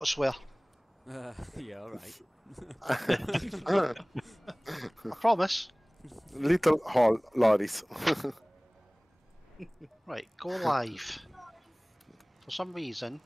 I swear. Uh, yeah, all right. I promise. Little hall lorries. Right, go live. For some reason,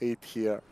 Eight here.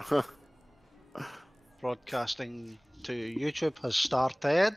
broadcasting to YouTube has started.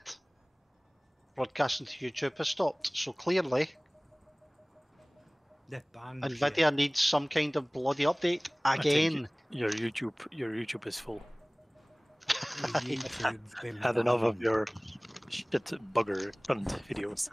Broadcasting to YouTube has stopped. So clearly, They're banned. Nvidia needs some kind of bloody update again. Your YouTube, your YouTube is full. YouTube's Had enough of your shit bugger cunt videos.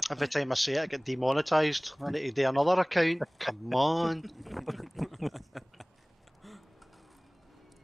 Every time I say it, I get demonetized. I need to do another account. Come on.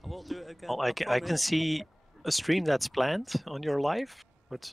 I won't do it again. well, I can, I can see a stream that's planned on your live, but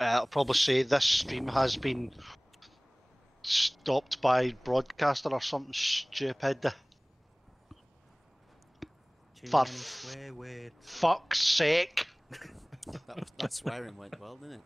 Uh, I'll probably say this stream has been stopped by broadcaster or something stupid. Too for swear words. Fuck's sake. That, was- that swearing went well, didn't it?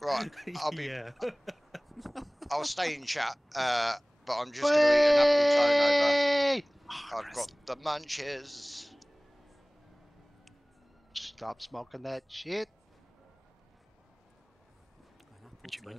Right, I'll be. yeah. I'll stay in chat, uh, but I'm just going to eat an apple tone over. I've got the munches. Stop smoking that shit. An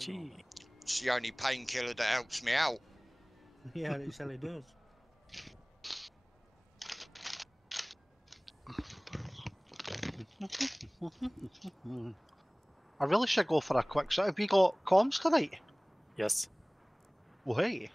apple Munchy turn munchy. on. It's the only painkiller that helps me out. yeah, it certainly does. I really should go for a quick sit. Have we got comms tonight? Yes. Well, hey,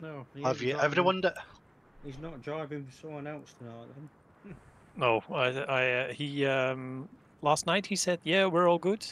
No. he have you driving- everyone that He's not driving with someone else tonight. Then. No, I, I uh, he um last night he said, "Yeah, we're all good,"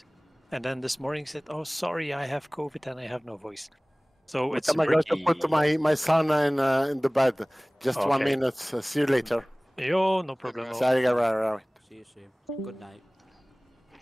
and then this morning he said, "Oh, sorry, I have COVID and I have no voice." So it's I'm going to put my, my son in, uh, in the bed. Just one minute. Uh, see you later. Yo, no problem. rest. Sorry, right, right, right. See you soon. Good night.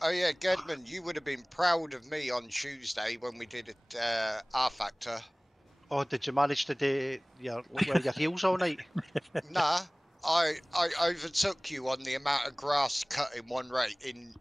Oh yeah, Gedman, you would have been proud of me on Tuesday when we did it, uh, rFactor. Oh, did you manage to do your wear your heels all night? nah, I I overtook you on the amount of grass cut in one rate in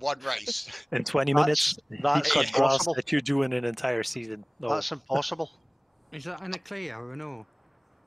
one race. In 20 minutes, that's he cut grass impossible. that you do in an entire season. No, That's impossible. Is that in a Clio or no?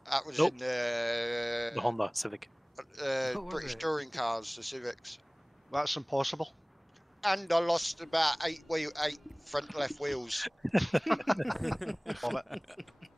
That was Nope. in the, the Honda Civic. uh, British it? touring cars, the Civics. That's impossible. And I lost about eight wheel, eight front left wheels.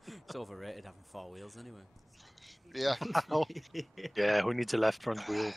It's overrated having four wheels anyway. Yeah, Yeah, who needs a left front wheel?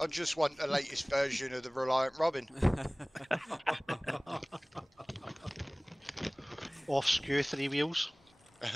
I just want the latest version of the Reliant Robin. off skew three wheels.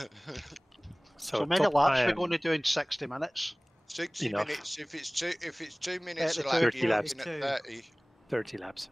So, So, many laps we're going to do in sixty minutes. Sixty Enough. minutes. If it's two, if it's two minutes a 30 lap, 30 you're laps. looking at thirty. 30 laps,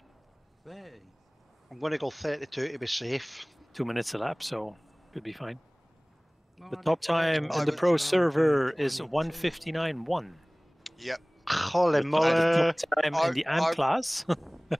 Hey. I'm going to go thirty-two to be safe. two minutes a lap, so should be fine. No, The top time don't in the pro server is 22. 159.1. Yep. Holy The moly! top time I- in the I, class I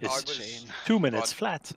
is was two minutes Right. flat.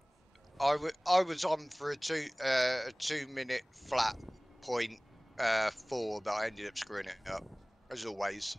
I I was on for a two uh, a two minute flat point uh, four, but I ended up screwing it up as always.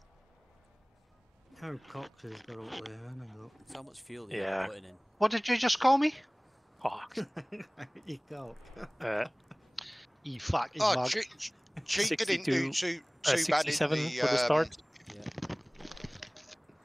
How Cox has got up there, hasn't It's how much fuel Yeah. you're putting in. What did you just call me? He? he got. uh, You fucking Oh, mug. che- che- Cheetah didn't do 62, too uh, too bad in 67 the, for the start. um,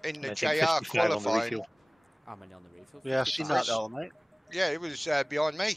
in the I think JR 55 on qualifying. refuel. How many on the refill? Yeah, I've seen that 55? the other night. Yeah, it was uh, behind me.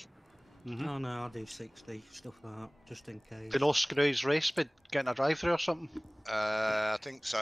Mm-hmm. Oh no, I do 60, stuff like that, just in case. Do no screws race, but getting a drive through or something. Uh, I think so.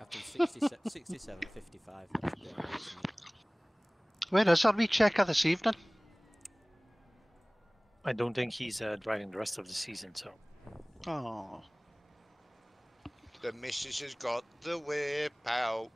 I've done 67, 67 55. That's a bit of a race. Where is our wee checker this evening? I don't think he's uh, driving the rest of the season, so Oh, The missus has got the whip out.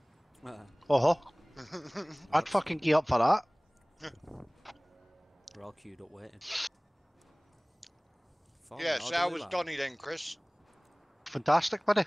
Oh, I'd fucking gear up for that. we're all queued up waiting. Fine, yeah, so how was that. Donny then, Chris? Fantastic, buddy.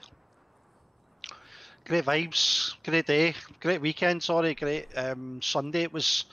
Great vibes, great day, great weekend. Sorry, great um, Sunday. It was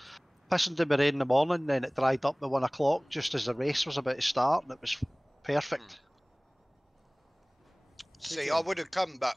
pissing down with rain in the morning, then it dried up by one o'clock just as the race was about to start, and it was perfect. See. I would have come, but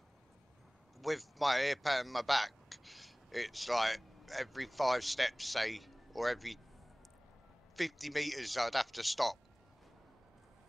with my ear pad in my back, it's like every five steps, say, or every 50 meters, I'd have to stop.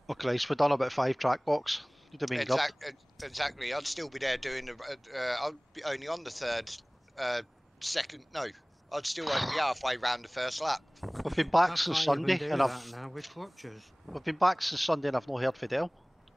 Oh Christ, we're done about five track box. You'd have been good. Exact, uh, exactly. I'd still be there doing the. Uh, uh, I'd be only on the third, uh, second. No, I'd still only be halfway round the first lap. We've been back I since can't even Sunday, and that I've now with clutches. we've been back since Sunday, and I've not heard Fidel.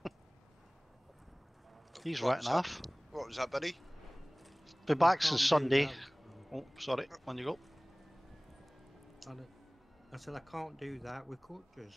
He's What written was that? off. What was that, buddy? Been I back can't since Sunday. Oh, sorry. On you go. I, I said I can't do that with crutches.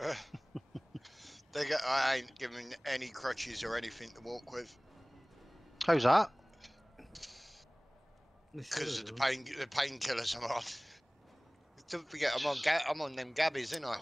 Uh, they get, I ain't giving any crutches or anything to walk with How's that? Because of the pain, the painkillers I'm on. Don't forget, I'm on, ga- I'm on them gabbies, ain't I?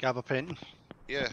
Gabapentin. Yeah.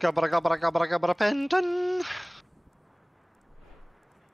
Gabra gabra gabra gabra penton.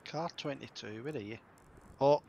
Car 22, where are you? Oh,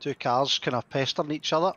two cars kind of pestering each other.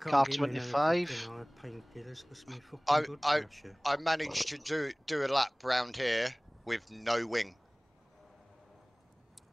Car give me no 25. fucking hard painkillers 'cause my fucking I- I- I managed to do do a lap round here with no wing.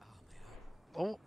Oh, my Oh,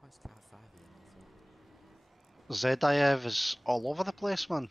Why is car five here? Zedayev is all over the place, man.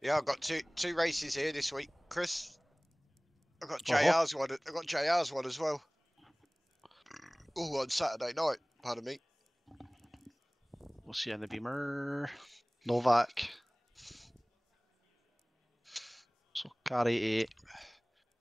Yeah, I've got two two races here this week, Chris. I've got. Uh-huh. JR's one. I've got JR's one as well. Oh, on Saturday night. Pardon me. We'll see you in the Beamer. Novak. So car 88.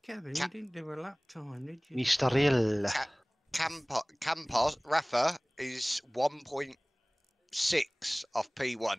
Kevin, Ca- you didn't do a lap time, did you? Mr. Rail. Campos, Campos, Rafa is 1.6 off P1.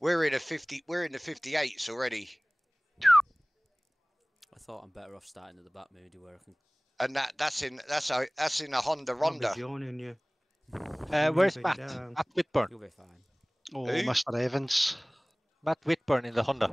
We're in a 50. We're in the 58s already, I thought I'm better off starting at the back, maybe where I can. and that that's in that's a that's in a Honda Ronda. joining you. Uh, where's Matt? down. Matt Whitburn. You'll be fine. Oh, Who? Mr. Evans. Matt Whitburn in the Honda.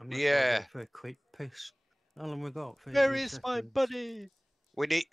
I'm Yeah. go for a quick piss. How long we got? Where 30 is my buddy? We need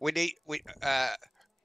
we need we uh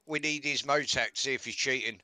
we need his Motec to see if he's cheating.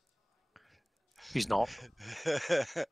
He's not. yeah,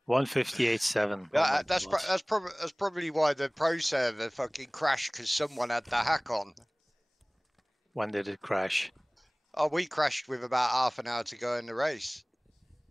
158.7. Oh that's pro- that's probably that's probably why the pro server fucking crashed because someone had the hack on. When did it crash? Oh, we crashed with about half an hour to go in the race.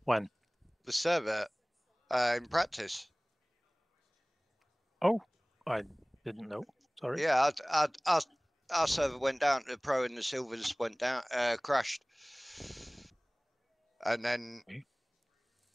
When? The server uh, in practice. Oh, I didn't know. Sorry. Yeah, our, our, our, our server went down. The pro and the silvers went down, uh, crashed, and then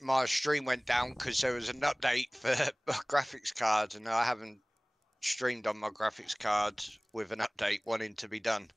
my stream went down because there was an update for my graphics cards, and I haven't streamed on my graphics cards with an update wanting to be done.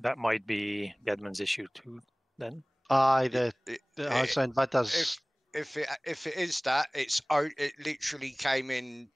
That might be Gedman's issue too. Then Aye, the, It, the it- as Nvidia's. if it if it is that, it's o- it literally came in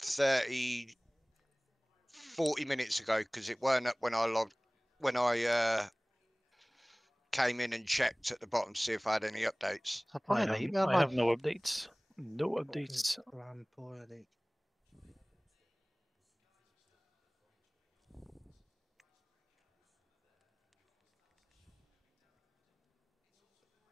30, 40 minutes ago because it weren't up when I logged when I uh, came in and checked at the bottom to see if I had any updates. I I have, have, I man. have no updates. No updates.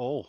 Oh,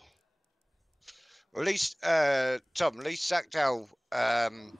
Well, at least uh, Tom, at least Zachdow um,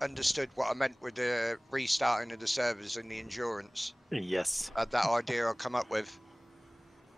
understood what I meant with the restarting of the servers and the endurance. Yes. Had that idea I come up with.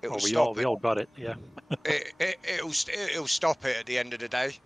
It'll Oh, we stop all we all got it. Yeah. it, it. It'll it'll stop it at the end of the day.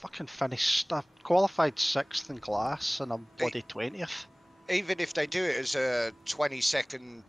fucking finished. I qualified sixth in class and I'm They- bloody 20th. even if they do it as a 20 second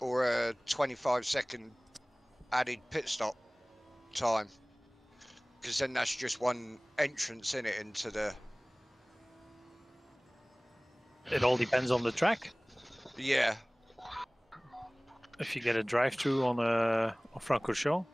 or a 25 second added pit stop time because then that's just one entrance in it into the It all depends on the track. yeah If you get a drive-through on a on Francorchamps,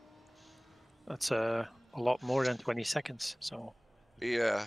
that's uh, a lot more than 20 seconds. So yeah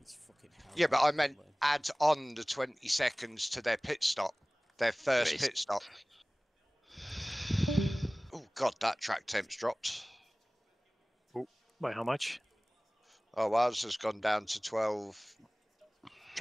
It's fucking hell. yeah but i meant add on the 20 seconds to their pit stop their first Crazy. pit stop oh god that track temps dropped Oh, by how much? oh ours has gone down to 12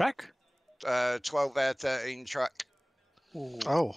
Track? uh 12 air 13 track Ooh. Oh,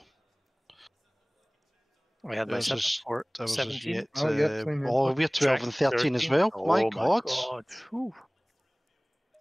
I had my Yours is- for That was 17. yet, Oh, yeah, uh, oh, we're 12 and 13 as well. Oh my my god. god. Do you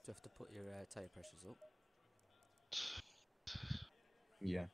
have to put your uh, tyre pressures up? Yeah.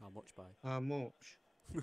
How much by? How much?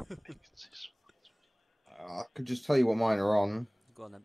I could just tell you what mine are on. Go on then,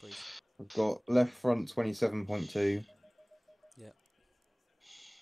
please. I've got left front 27.2.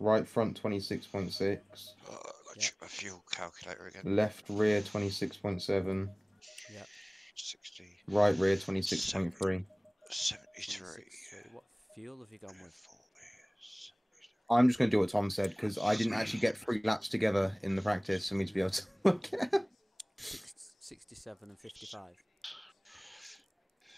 Yeah. Right front 26.6. Oh, I've got to Yeah. check my fuel calculator again. Left rear 26.7. Yeah. 60, Right rear 26.3. 73. 26. What fuel have you gone with? I'm just going to do what Tom said because I didn't actually get three laps together in the practice for me to be able to look at. 67 and 55.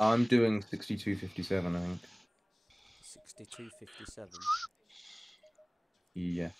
I'm doing 62.57, I think. 62, 57. Yes.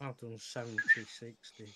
I've done 70, 60.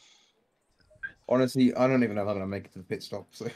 Honestly, I don't even know if I'm going to make it to the pit stop. So.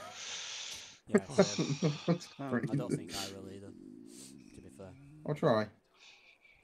Yeah, same. That's pretty I don't think I will either, to be fair. I'll try.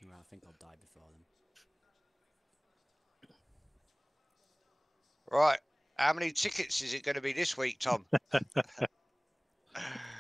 No, I think I'll die before then. Right. How many tickets is it going to be this week, Tom?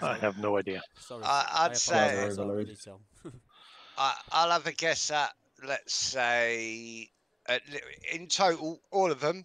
I have no idea. Sorry. I- I'd apologise say- I, I'll have a guess at, let's say, at, li- in total, all of them,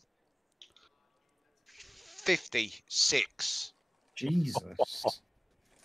56. Jesus.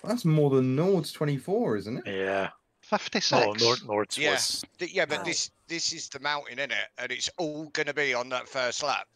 That's more than Nord's 24, isn't it? Yeah. 56. Oh, Nord Nord's Yeah. was. Th- Yeah, but Wow. this this is the mountain, is it? And it's all going to be on that first lap.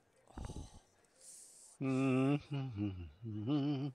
Mm-hmm.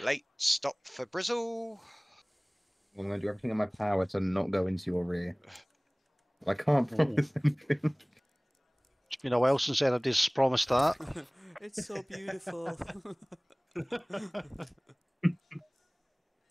Late stop for Brizzle. I'm going to do everything in my power to not go into your rear. I can't hmm. promise anything. It's been a while since anybody's promised that. it's so beautiful.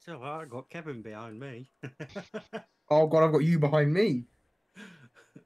So I've got Kevin behind me. Oh god, I've got you behind me.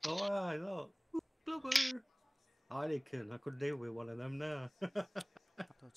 oh, I look. Blubber. Heineken, I could deal with one of them now. Don't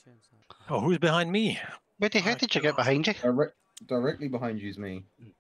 change that. Oh, who's behind me? Where the hell did you get behind you? Direct, directly behind you's me. Hmm.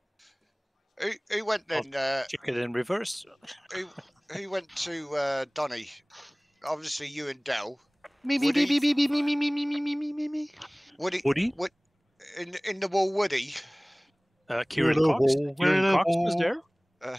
Who, who went Oh. then? Uh, Check it in reverse. who, who went to uh, Donny? Obviously, you and Dell. Me, me, Woody. me, me, me, me, me, me, me, me, me, me, me, me. Woody, Woody, in in the wall, Woody. uh, Kieran Little Cox. hole, Kieran little Cox was there. Uh,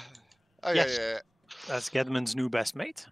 oh Yes. yeah, yeah. That's Gedman's new best mate.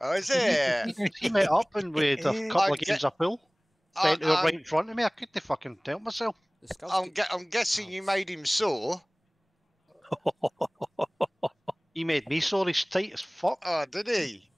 Oh, is it? He met up and we had a couple I of get- games of pool. I, Bent over right in front of me. I couldn't fucking tell myself. I'm, get- gue- I'm guessing you made him sore. He made me sore. He's tight as fuck. Oh, did he?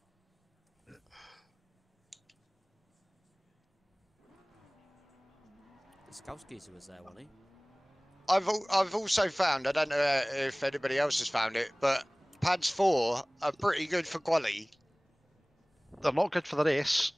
the scouts was there, wasn't he? I've I've also found I don't know uh, if anybody else has found it, but pads four are pretty good for quality. They're not good for the race.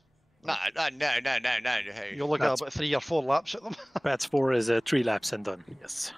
No, no, no, no, no, no. no. You only get at about three or four laps at them. pads 4 is uh, three laps and done. Yes.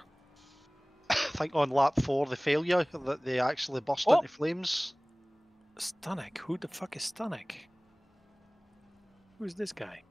I think on lap four the failure that they actually burst Oh. into flames. Stanek. Who the fuck is Stanek? Who's this guy?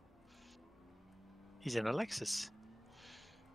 He's in Alexis.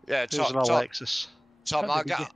Who's Yeah, Tom, an Tom, Alexis? Tom How I did get,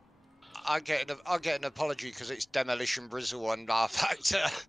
I get an, I get an apology because it's demolition Brizzle and rFactor.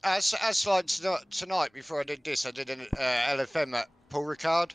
as as like tonight, tonight before I did this, I did an uh, LFM at Paul Ricard.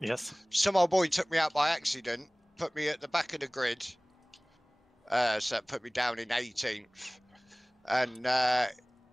Yes. some old boy took me out by accident, put me at the back of the grid. Uh, so that put me down in 18th. And uh,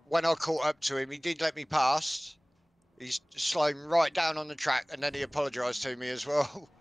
when I caught up to him, he did let me pass. He's slowing right down on the track, and then he apologised to me as well.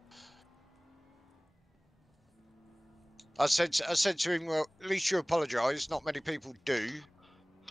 I said, to, I said to him, "Well, at least you apologise. Not many people do."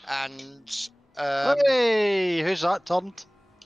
And um, hey, who's that turned?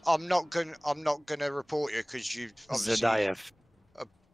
I'm not gonna, I'm not gonna report you because you've obviously Zadayev.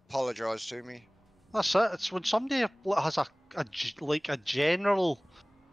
apologised to me. That's it. It's when somebody l- has a, a g- like a general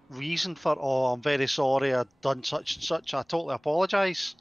reason for oh I'm very sorry I've done such and such. I totally apologise.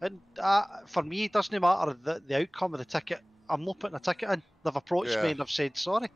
And uh, for me, it doesn't matter the, the outcome of the ticket. I'm not putting a ticket in. They've approached Yeah. me and I've said sorry.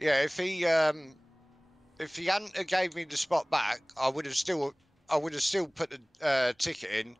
Yeah, if he um, if he hadn't have gave me the spot back, I would have still I would have still put the uh, ticket in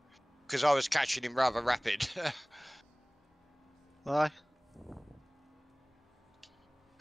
because I was catching him rather rapid. Aye.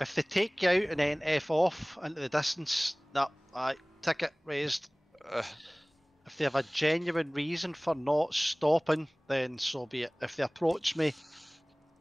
If they take you out and then F off into the distance, that aye, ticket raised. Uh, If they have a genuine reason for not stopping, then so be it. If they approach me,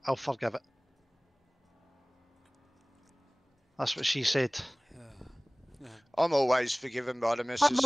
I'll forgive it. That's what she said. I'm always forgiven by the missus.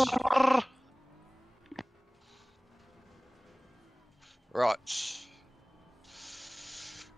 Right.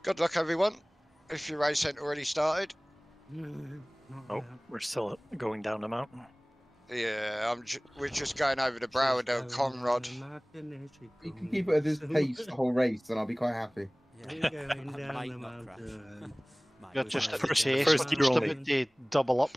Good luck, everyone. If your race ain't already started. Oh, we're still going down the mountain. Yeah, I'm. Ju- we're just going over to Browardale Conrod. You can keep it at this pace the whole race, and I'll be quite happy. We're going down the not mountain. You're just at the First- chase. first I'm year only. about to double up.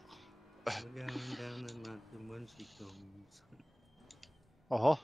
We're going down the mountain once he comes. Uh huh.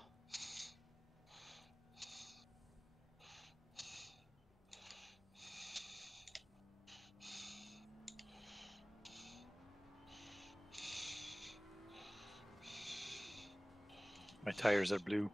My tires are blue.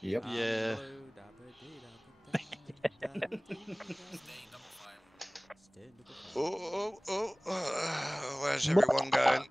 Yep. Yeah. Oh, oh, oh. uh, where's everyone going?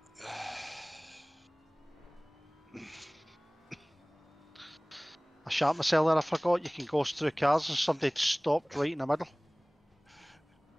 I shot myself there. I forgot you can go through cars and somebody stopped right in the middle.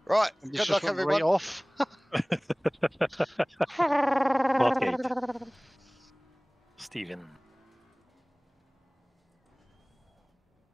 Right. And Good just luck, went everyone. right off. Blockade. Stephen.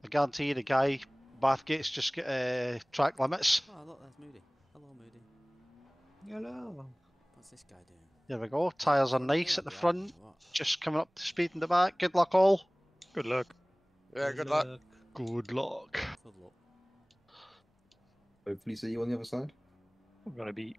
I guarantee you the guy Bathgate's just got uh, track limits. Oh, look, there's Moody. Hello, Moody. Hello. What's this guy doing? There we go. Tyres are nice at the front. Just coming up to speed in the back. Good luck all. Good luck. Yeah, good luck. Good luck. Good luck. Hopefully see you on the other side. I'm gonna be.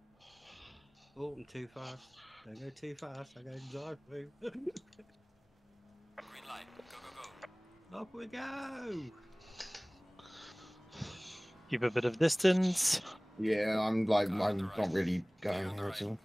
Oh, I'm too fast. Don't go too fast. I go drive through. Green light. Go, go, go. Off we go. Keep a bit of distance. Yeah, I'm like I'm not really going here at all.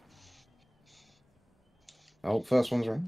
Oh, first one's right.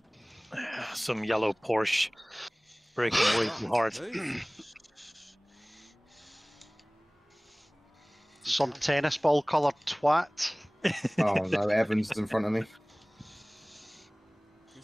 Some yellow Porsche breaking way too hard. Some tennis ball coloured twat. Oh no, Evans is in front of me.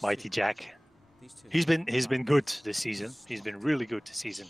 Mighty Jack. These two He's been he's are- been good this season. He's been really good this season.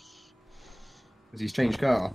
Has he's changed car?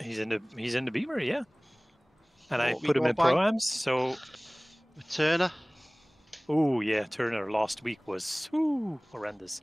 He's in the he's in the Beamer, yeah. And I Oh, we put him in back. proams, so Turner. oh yeah, Turner last week was ooh, horrendous.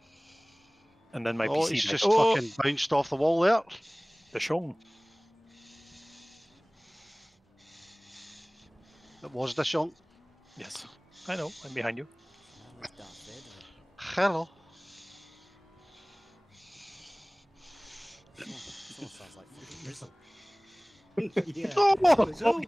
And then my oh, PC he's just oh, fucking bounced off the wall there. the Shong. It was the shunk. Yes, I know. I'm behind you. Oh Now there's Darth Vader. Hello. Someone, someone sounds like fucking Rizzo. yeah. Oh, It's all-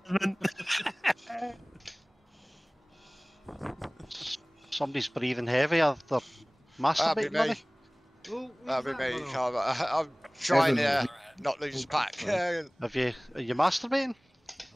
Somebody's breathing heavy. Are they That'd be me. Oh, That'd be that me. one Carl. I- I'm trying to Evans not lose the pack. Oh. Have you? Are you masturbating?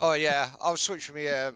oh yeah, I'll switch from my uh,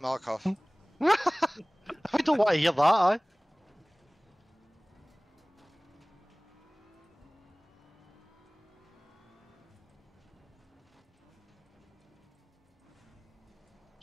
mark off. I don't want to hear that. Eh?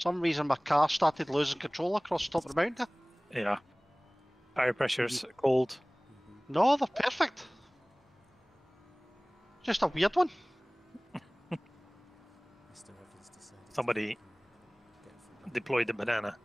Some reason my car started losing control across the top of the mountain. Yeah. Tire pressure's mm-hmm. cold. Mm-hmm. No, they're perfect. Just a weird one. Mr. Evans decided to Somebody fucking get in front Deployed the banana.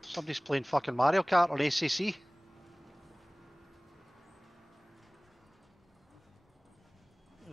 Somebody's playing fucking Mario Kart on ACC.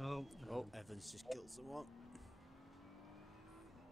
Oh, Oh, Evans just killed someone.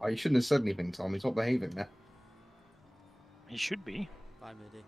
Oh, you shouldn't have said anything, Tom. He's not behaving now. He should be. Bye, Moody.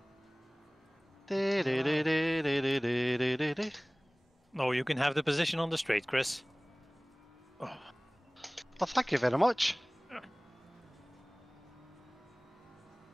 No, you can have the position on the straight, Chris. Oh. Well, thank you very much.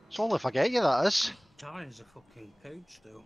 It's only if I get you, that is. Tires a fucking pooch, though.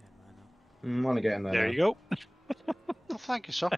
Yeah, I know. Mm, want to get in there. There now. you go. well, thank you, sir.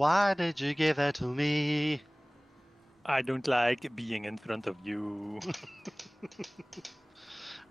Why did you give that to me? I don't like being in front of you.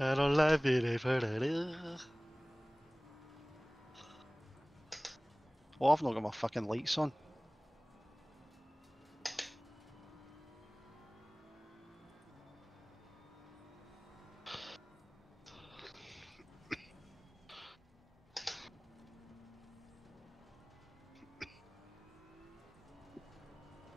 I don't like being in front of you. Well, I've not got my fucking lights on.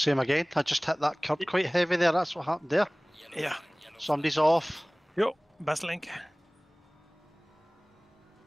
Same again. I just hit that curb quite heavy there. That's what happened there. Yeah. Somebody's off. Yo, Baslink.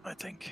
I think.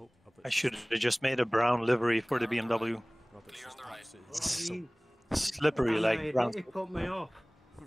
Oh, Robert's I should have just made a brown livery for the BMW. Robert's just right. absolutely, Slippery I like brown. it, it put me off.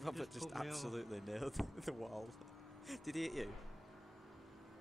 Robert just put me off. absolutely nailed the wall. Did he hit you?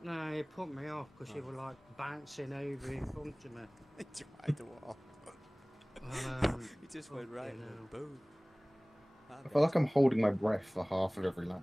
No, he put me off because you were like bouncing over in front of me. He tried the wall. Um, He just went right fucking and hell. boom. I feel like I'm holding my breath for half of every lap.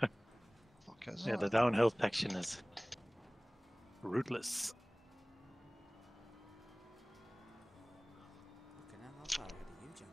Fuck Yeah, the downhill section is rootless. Fucking hell, how far ahead are you, Johnny?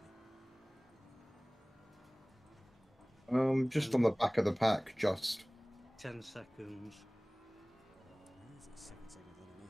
Um, just on the back of the pack, just. Ten seconds. Why is it seven seconds ahead of me?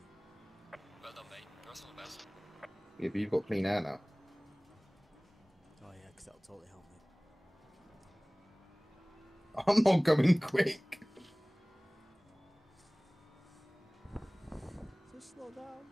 Well done, mate. Personal best. Yeah, but you've got clean air now. Oh yeah, because that'll totally help me. I'm not going quick. Just slow down.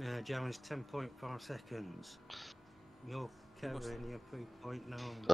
Yeah, Jeremy's 10.5 seconds. You're Kevin, you're 3.9.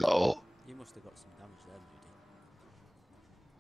Oh. You must have got some damage there,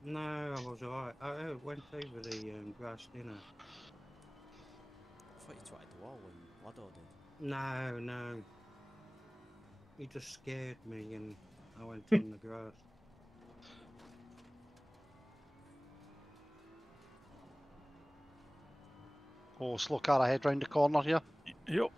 Moody. No, I was alright. I I went over the um, grass, didn't I? I thought you tried the wall when Lado did. No, no. He just scared me and I went on the grass. Oh, slow car ahead round the corner here. Yep.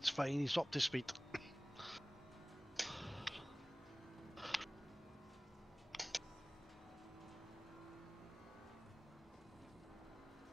It's fine, he's up to speed.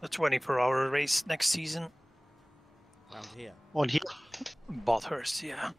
a 24 hour race next season. Round here. On here, Bathurst, yeah.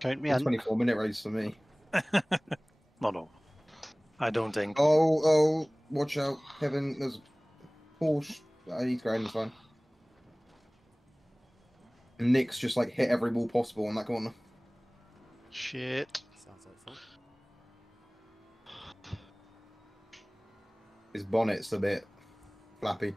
count me A in. 24 minute race for me. No, no. I don't think. Oh, oh, watch out, Kevin. There's a Porsche. Uh, he's going, it's fine. And Nick's just like hit every ball possible on that corner. Shit. Sounds like fun. His bonnet's a bit flappy. Mm,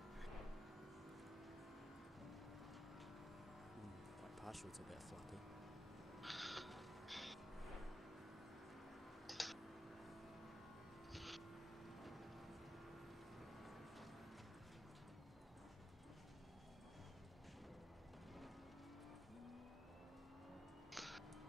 quite partial to a bit of flappy.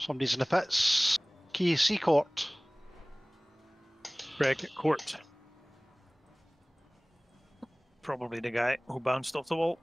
Somebody's in the pits. Key Seacourt. Greg Court. Probably the guy who bounced off the wall.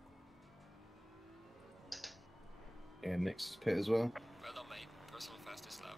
Yeah, Nick's pit as well. Well done, mate. Personal fastest lap.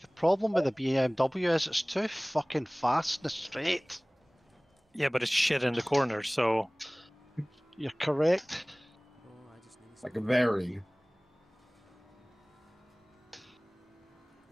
The problem with the BMW is it's too fucking fast in the straight. Yeah, but it's shit in the corner, so You're correct. Oh, I just nearly Like a very.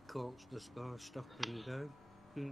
Corks the sky, stop and go. Hmm.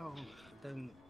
Oh, don't.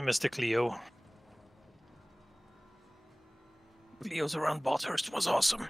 I missed the Clio. Clio's around Bathurst was awesome.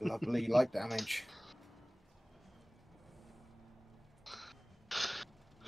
Lovely light damage.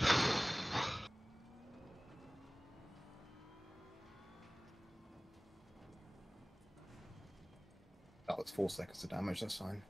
That was four seconds of damage, that's fine.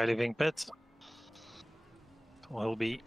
Guy leaving pit. Will be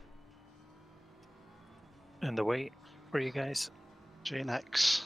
in the way for you guys. Jane X.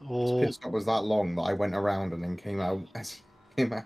His Oh, pit stop was that long that I went around and then came out as he came out.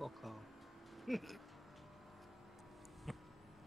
Fuck off.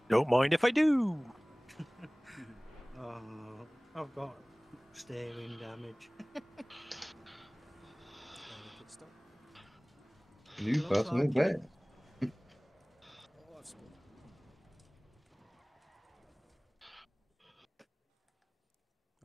Don't mind if I do. Oh, I've got steering damage. Early pit stop. New Looks personal like best. it. Oh, I've spun.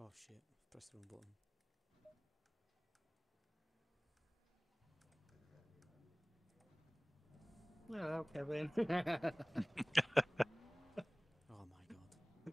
Oh shit! Press the wrong button. Hello, Kevin. Oh my god! I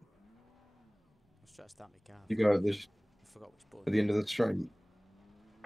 was trying to start my car. You go at the, I forgot which at the end of the straight.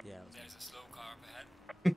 Yeah, it was There's a slow car up ahead.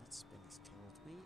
that spin has killed me.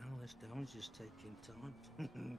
oh, this damage is taking time.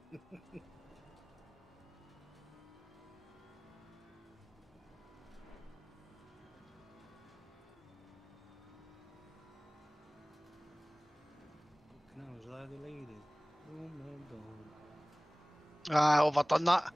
Ah, overdone that.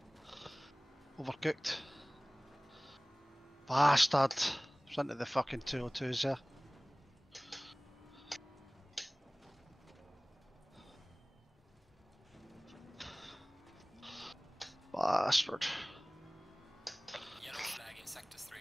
Overcooked. Bastard. It's into the fucking 202s there. Bastard. Yellow flag in sector 3.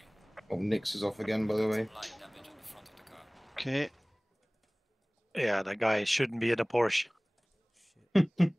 Oh, Nix is off again, by the way. Light damage on the front of the car. Okay. Yeah, that guy shouldn't be in a Porsche.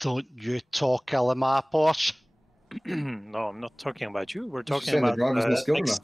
Don't you talk ill of my Porsche. no, I'm not talking about you. We're talking saying the about driver's uh, not skilled next-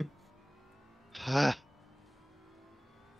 enough. Ah,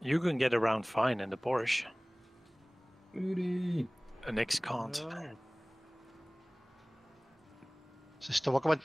You can get around fine in the Porsche. Rudy. An X can't. Is this still coming?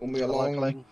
Pull me Still along. wiggling?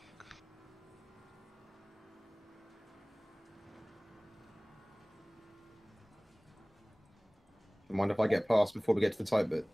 Mind if I get past before we get to the tight bit?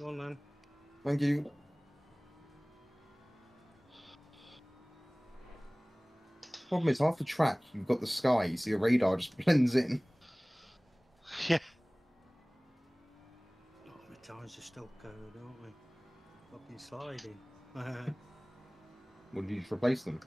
Go on then. Thank you. Problem is, half the track you've got the sky, so your radar just blends in. Yeah. Oh, my tires are still going, don't we? Fucking sliding. Would you just replace them?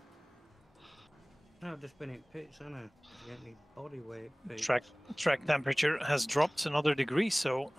No, I've just been in pits, haven't I? Get me body weight. Pits. Track track temperature has dropped another degree, so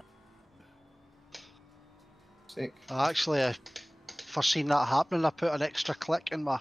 Sick. Actually, uh, I foreseen that happening. I put an extra click in my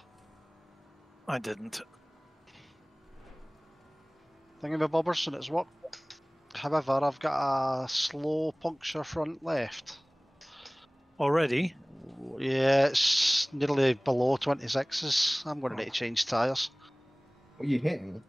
I didn't. thingamabobbers and it's worked. However, I've got a slow puncture front left. Already? Yeah, it's nearly below 26s. I'm going to need to change tyres. What are you hitting?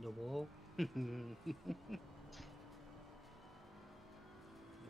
The wall. Your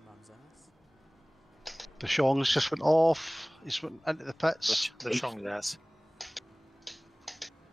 mum's ass. The Shongs just went off. He's went into the The, pits. sh- the Shong's ass.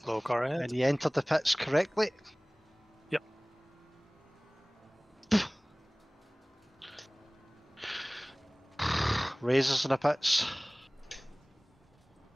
Slow car ahead. And he entered the pits correctly. Yep. Razors in the pits.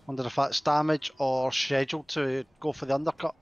Wonder if that's damage or scheduled to go for the undercut.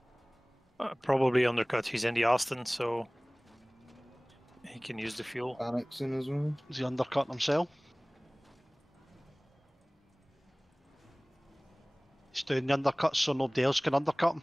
Uh, probably undercut. He's in the Austin, so he can use the fuel. Alex in as well. Is he undercutting himself? He's doing the undercut so nobody else can undercut him.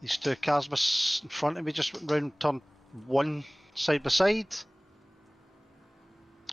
These two cars in front of me just went round turn one side by side.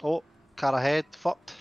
Oh, car ahead, fucked.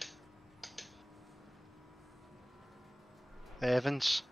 Evans.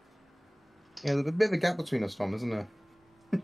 Yeah, there's a bit of a gap between us, Tom, isn't there?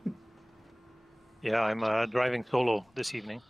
Yeah, I'm uh, driving solo this evening.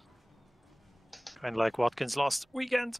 Kind of like Watkins last weekend.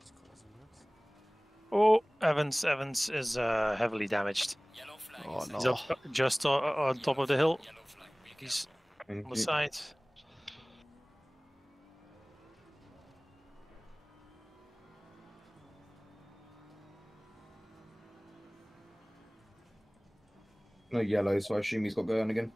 Just causing us. Oh, Evans, Evans is uh, heavily damaged. Oh, no. He's up just uh, on top of the hill. Yellow flag. Be He's on the you. side. No yellow, so I assume he's got going again.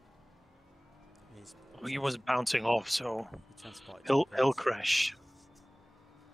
He's, Oh, He was bouncing off, so he transported he'll he'll crash.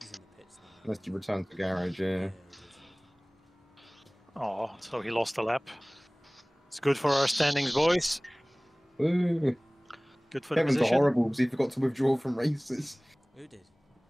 He's in the pits. Unless he returns to the garage, yeah. Yeah, he did. Oh, so he lost a lap. It's good for our standings, boys. Ooh, Good for the Kevin's position. horrible because he forgot to withdraw from races. Who did?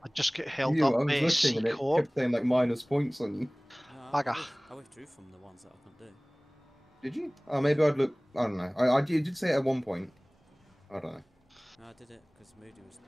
I just get held You, up I was by looking C and it Corp. kept saying like minus points on you. Uh, no, I, Bugger. I withdrew from the ones that I couldn't do. Did you? Oh, maybe I'd look. I don't know. I, I did, did say it at one point. I don't know. No, I did it because Moody was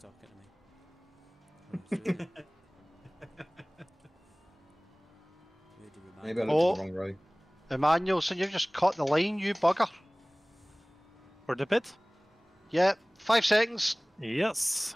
talking to me. when I was doing it. Moody reminded Maybe I me. looked Oh. the wrong way. Emmanuel, so you've just caught the line, you bugger. For the pit? Yeah, five seconds. Yes.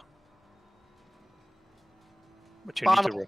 But you Ban need to ro-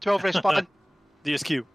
12 race button. DSQ.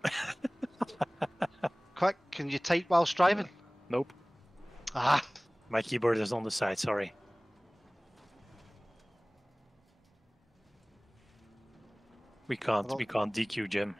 Quick, can you type whilst driving? Nope. Ah, My keyboard is on the side, sorry. We can't Hello? we can't DQ Jim.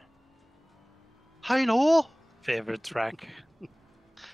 How no? Favorite track.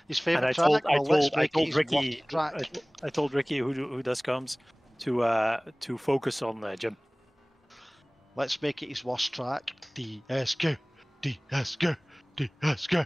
His And favourite I track? told I told I told Ricky track. I, I told Ricky who who does comes to uh to focus on uh, Jim. Let's make it his worst track. DSQ, DSQ, DSQ.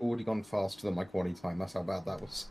Already gone faster than my quality time. That's how bad that was.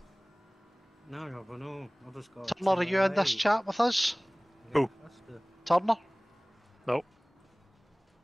No, I don't know. I've just got. Turner, are you in this chat with us? Who? That's. Turner? No. I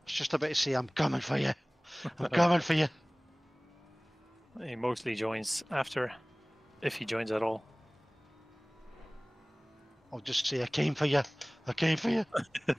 was just about to say, I'm coming for you. I'm coming for you. He mostly joins after, if he joins at all. I'll just say, I came for you. I came for you.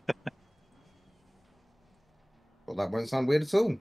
Well, that won't sound weird at all.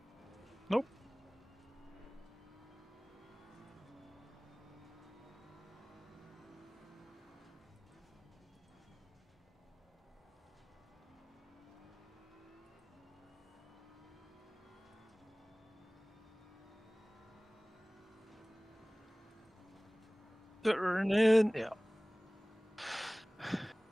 Turn in, yeah.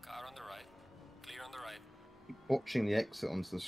Car on the right. Clear on the right. Watching the exit onto the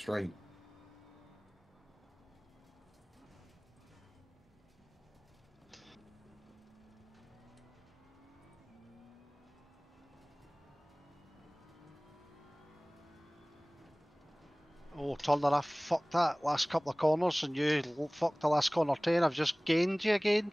straight. turn and I fucked that last couple of corners and you l- fucked the last corner 10. I've just gained you again.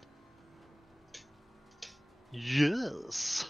Yes.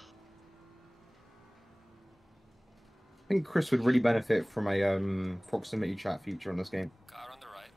I think Chris would really benefit from a um, proximity chat feature on this game. Car on the right.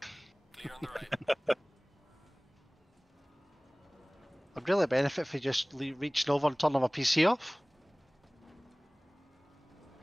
Clear on the right. I'd really benefit if you just le- reaching over and turning my PC off.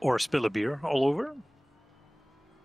Or spill a beer all over.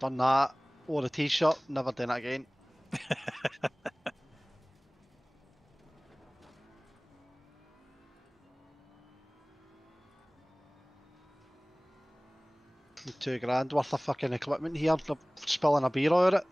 Done that. Wore a t-shirt. Never done it again. Two grand worth of fucking equipment here. Spilling a beer over it.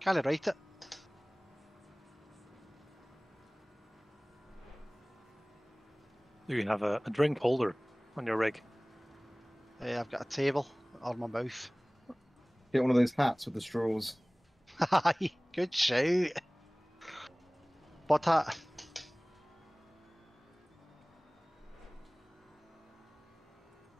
Can't write it. Do you have a, a drink holder on your rig? Yeah, I've got a table on my mouth. Get one of those hats with the straws. Good shout. What hat?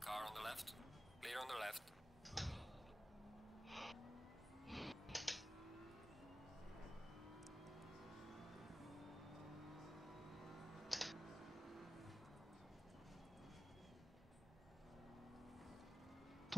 Car on the left. Clear on the left.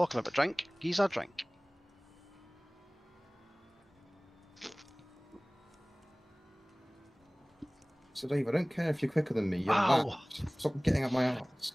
Talking about a drink. Geezer drink. So Dave, I don't care if you're quicker than me. You're Ow. lapped. Stop getting up my ass.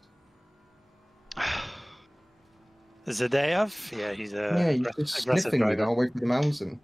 Zadev? Yeah, he's a yeah, you're aggra- just aggressive sniffing me the whole way through the mountain.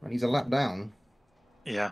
And he's a lap down. Yeah.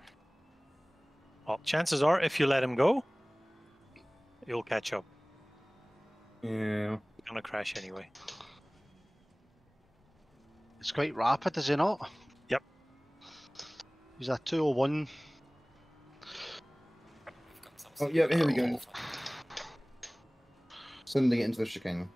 Well, chances are, if you let him go, you'll catch up. Yeah. You're gonna crash anyway. It's quite rapid, is he not? Yep. He's a 201. We've Oh, yeah, here we go. Sending it into the chicane.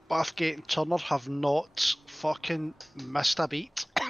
Bathgate and Turner have not fucking missed a beat.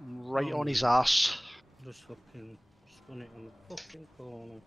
right oh, on his ass. Just fucking spun it on the fucking corner.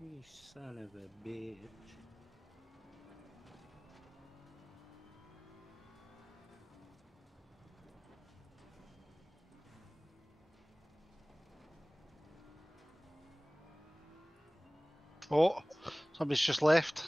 You son of a bitch. Oh, somebody's just left.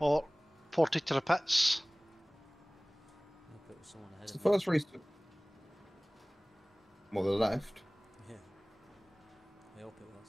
Oh, 40 to the pits. I hope it was someone ahead It's the first race. Well, the left. Yeah. I hope it was.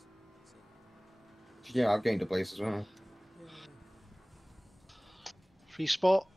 See. Yeah, I've gained a place as well. Yay. Free spot.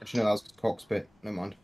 Actually, no, that was Cox pit. Never mind.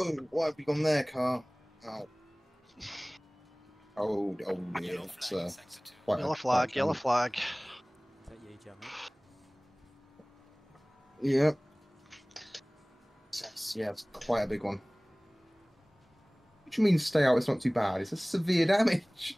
Whoa, why have you gone there, car? Ow. Oh, oh dear. Yellow It's, flag uh, in sector two. quite Yellow a flag, yellow flag. Is that you jamming? Yep. Yes, yeah, it's quite a big one. What do you mean stay out? It's not too bad. It's a severe damage.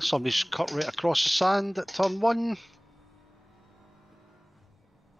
Somebody's cut right across the sand at turn one.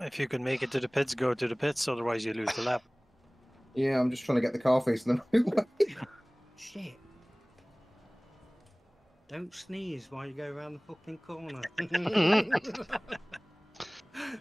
If you can make it to the pits, go to the pits. Otherwise, you lose the lap. Yeah, I'm just trying to get the car facing the right way. Shit. Don't sneeze while you go around the fucking corner.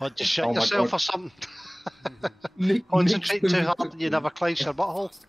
Or just shit Oh yourself or something. Nick, Concentrate Nick's too hard and you quickly. never clench your butthole. Faster.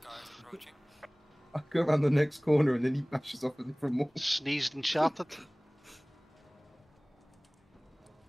I go around the next corner and then he bashes off in from more. Sneezed and shattered.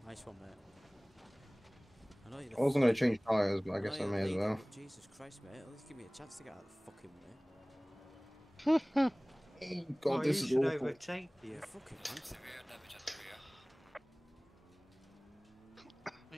Nice one, mate. I know you're I wasn't going to change tyres, but I guess I know may as well. but Jesus Christ, mate. At least give me a chance to get out of the fucking way. Oh, God, oh, this is awful. overtake you. You fucking cunt. Severe damage at the rear.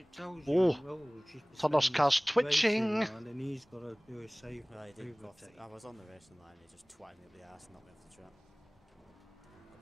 It tells Oh, you. Oh, she's Turner's car's twitching. line And he's got to do a safe Right, he did go off overtake. the, I was on the racing line, he just twatted me up the arse and knocked me off the track.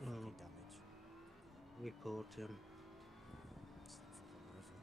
fucking Mm. damage. Report him. It's not fucking worth it.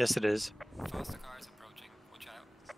Yes, it is. Faster cars approaching. Watch out.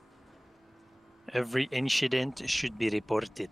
Every incident should be reported.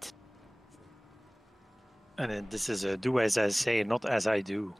And this is a do as I say, not as I do.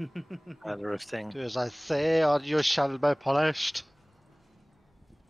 Matter of thing. Do as I say, or you shall be punished.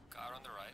Car on the right.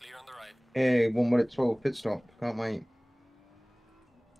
Clear on the right. Hey, one minute twelve pit stop. Can't wait.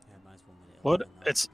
Yeah, mine's one minute. What? It's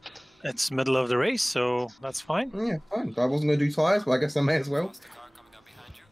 it's middle of the race, so that's fine. Yeah, fine. I wasn't gonna do tires, but I guess I may as well. Faster car coming up behind you.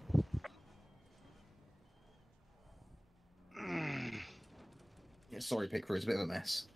Yeah, sorry, Pickford, it's a bit of a mess.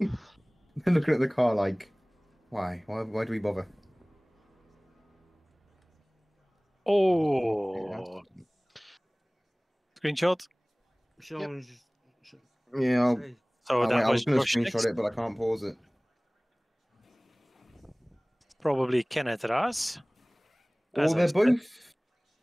Then looking at the car like, why? Why? Why do we bother? Oh, screenshot. Someone's just. Yeah, I'll, So oh, wait, that I was was gonna screenshot Nix, it, but I can't pause it. probably Kenneth Ras. Or as I they're both,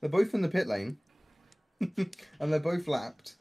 they're both in the pit lane, and they're both lapped.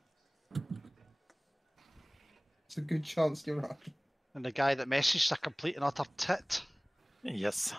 It's a good chance you're right. And the guy that messaged a complete and utter tit. Yes.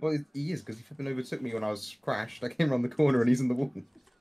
Well, he is because he flipping overtook me when I was crashed. I came around the corner and he's in the wall.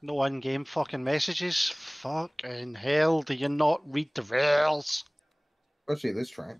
No in-game fucking messages. Fucking hell, do you not read the rules? Especially at this track.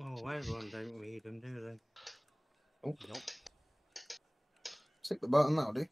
Oh, everyone don't read them, do they? Oh, Nope. click the button now, do.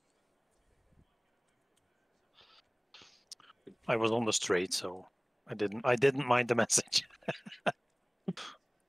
I was on the straight, so I didn't I didn't mind the message.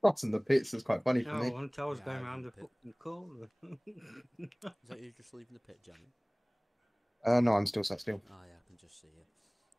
That's in the pits. It's quite funny for Oh, me. once I was Yeah, going I around the read fucking corner. Is that you just leaving the pit, Jamie? Uh, no, I'm still sat still. Oh yeah, I can just see you.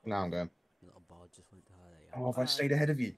Now I'm going. Your little board just went. Oh, there you. Oh, have I Bye. stayed ahead of you?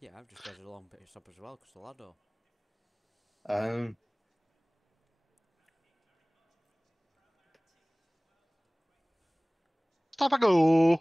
Yeah, I've just got a long pit stop as well, because the ladder. Um, Stop a go.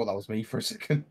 Well, that was me for a second.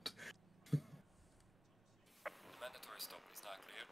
Mandatory stop is now clear.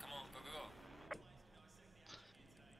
Come on, go, go, go.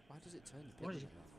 Why does it turn the What pit is- light off?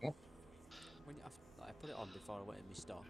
What? When you, I, like, I put it on before I went in my stop.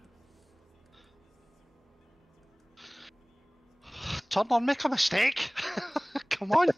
Turn on, make a mistake. Come on.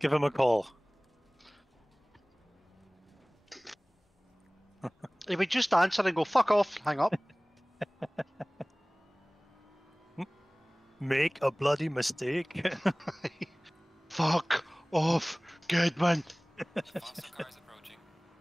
Give him a call. He would just answer and go, fuck off, hang up. Hmm? Make a bloody mistake. Fuck off, Goodman.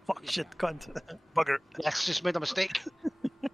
Fuck shit, cunt. Bugger. Yes, just made a mistake.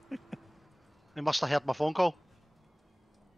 he must have heard my phone call.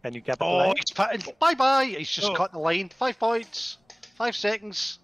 Can you get Oh, he's pitting. Bye bye. He's just Oh. cut the line. Five points. Five seconds.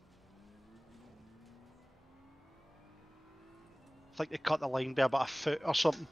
I think they cut the line by about a foot or something.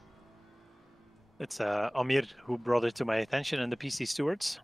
It's uh, Amir who brought it to my attention and the PC stewards.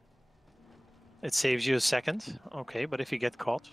It saves you a second. Okay, but if you get caught,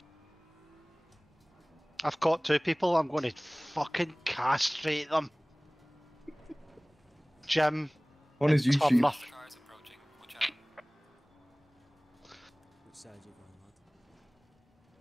I've caught two people. I'm going to fucking castrate them. Jim. On his and YouTube. Turner. Cars approaching. Watch out. Which side you going,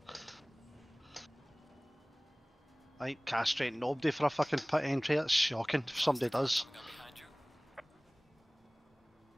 lad? I ain't castrating nobody for a fucking pit entry. That's shocking if somebody Faster car does. Coming up behind you.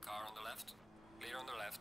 Car on the left. Clear on the left.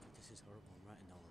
God, this is horrible. I'm writing all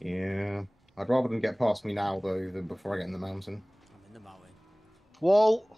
the leaders. Yeah. I'd rather them get past me now though than before I get in the mountain. I'm in the mountain. Wall.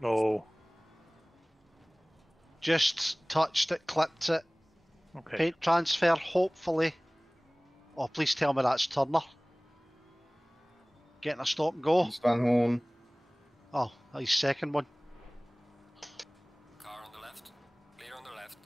no. Just touched it, clipped it. Okay. Paint transfer, hopefully. Oh, please tell me that's Turner. Getting a stop and go. East Van Horn. Oh, he's second one. Car on the left. Clear on the left.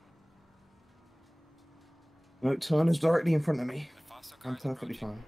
No, Turner's directly in front of me. The faster I'm perfectly fine.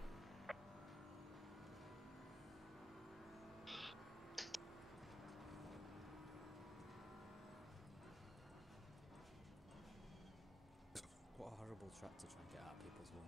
What a horrible trap to try and get out of people's way.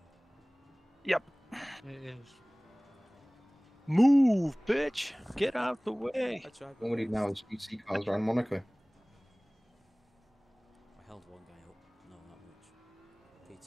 It is. Move, bitch. Get out the way. I tried. All we need now is GC cars around Monaco. I held one guy up. No, not much. P2.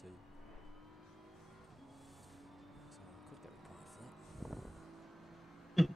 So I could get a point for that.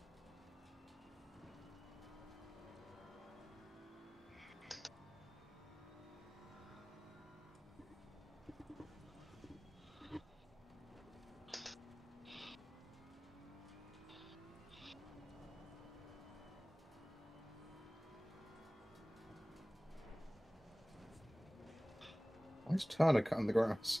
Why is Turner cutting the grass?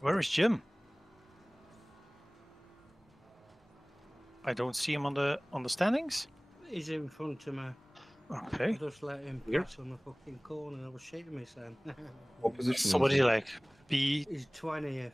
Where is Jim? I don't see him on the on the standings. He's in front of me. I Okay. just let him Weird. pass on the fucking corner. I was shitting myself. What position? So what is is he he? like? B He's 20th.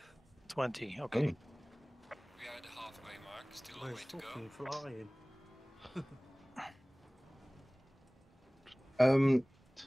twenty. Oh, Okay. We are at the halfway mark, still a oh, He's way to go. fucking flying. Um,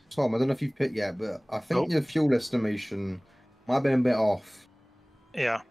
Tom, I don't know if you've picked yet, but I think Nope. your fuel estimation might have been a bit off. Yeah.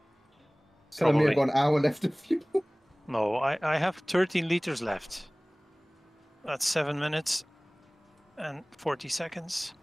It's telling me I've Probably. got an hour left of fuel. No, I, I have 13 liters left. That's 7 minutes and 40 seconds.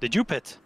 Did you pit?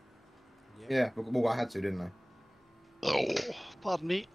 yeah, well, I had to, didn't I? Oh, pardon me.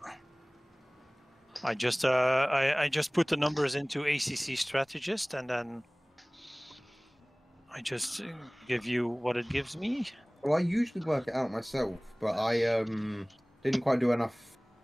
I just uh, I, I just put the numbers into ACC Strategist and then I just uh, give you what it gives me. Well, I usually work it out myself, but I um didn't quite do enough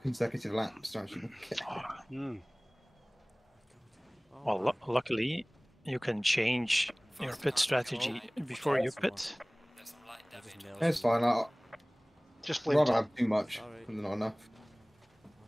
consecutive laps to actually work it. Hmm. Oh, Well, right. luckily you can change your pit strategy before you pit. There's some light I just damage. It's fine. I- Just I'd blame rather have too much Sorry. than not enough.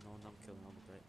No, I'm killing all the brake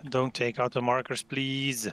boards. Don't take out the markers, please.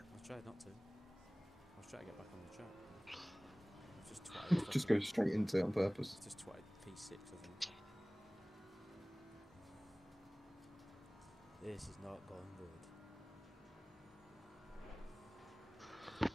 Just twatted. Just fucking- go straight into it on purpose. Just twatted P6, I think. This is not going good. Back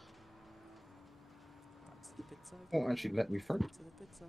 to the pits I Won't actually let me through. To the pits I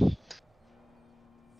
go.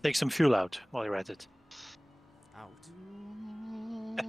Take some fuel out while you're at it. Out.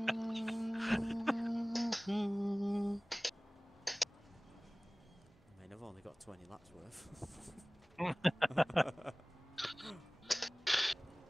I mean, I've only got 20 laps worth.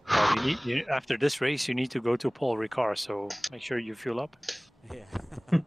Well, you need, you, after this race, you need to go to Paul Ricard, so make sure you fuel up. yeah.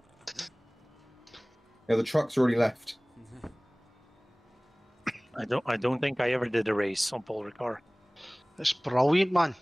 Yeah, the truck's already left. I don't I don't think I ever did a race on Paul Ricard. It's brilliant, man.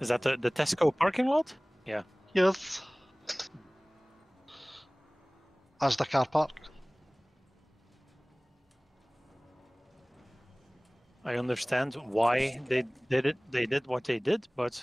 Is that the, the Tesco parking lot? Yeah. Yes. As the car park. I understand why they did it. They did what they did, but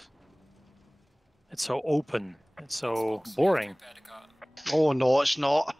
it's so open. It's so boring. Prepare the car. Oh no, it's not.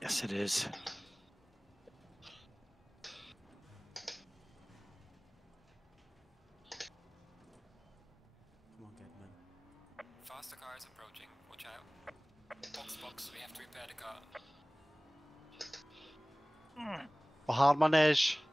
Yes, it is. Come on, Gedman. Faster car is approaching. Watch out. Box, box. We have to repair the car. Harmonage My car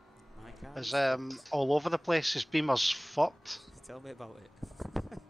is um all over the place. His beamer's fucked. Tell me about it.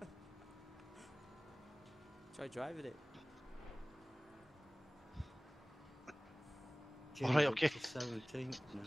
Try driving it. Alright, okay. 17th now.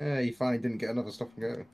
Yeah, he finally didn't get another stop and go.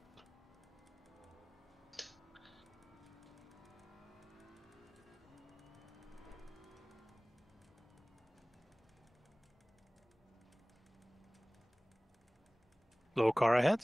Low car ahead.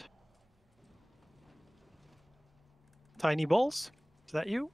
Tiny balls. Is that you?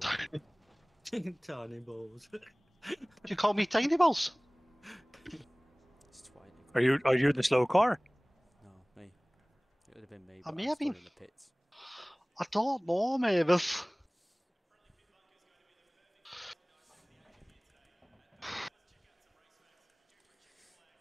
Probably. Tiny balls. Do you call me Tiny Balls? Are you are you the slow car? No, me. It would have been me. I may I'm have been. in the pits. I don't know, Mavis.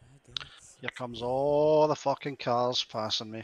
I guess. Here comes all the fucking cars passing me.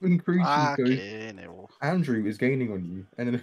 When Cruise goes, Okay. Andrew is gaining on you, and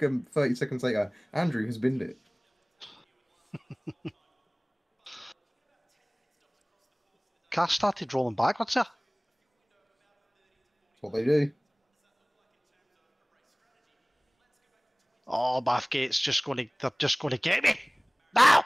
then 30 seconds later, Andrew has binned it. Car started rolling backwards there. That's what they do. Oh, Bathgate's just going to, they're just going to get me. Now!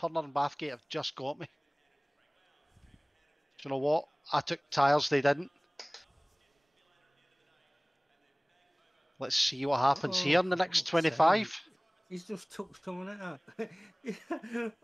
Turner and Bathgate have just got me. Do you know what? I took tyres, they didn't. Let's see what happens Oh, here in the next fuck's 25. He's just took someone out.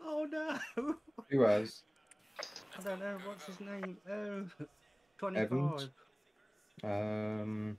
oh no! Who has? I don't know what's his name. Oh, 25. Evans? Um.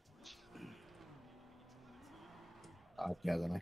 I don't know.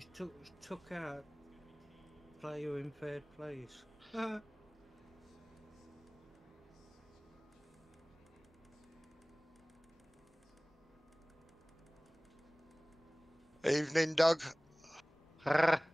He took took out player in third place. Evening, Doug. Grr.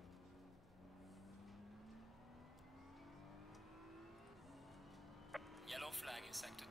Yellow flag in sector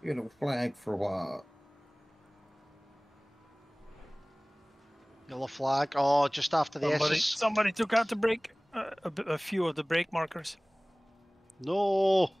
2. Yellow flag for what? Yellow flag. Oh, just after the Somebody, S's. somebody took out the brake, uh, a, b- a few of the brake markers. No.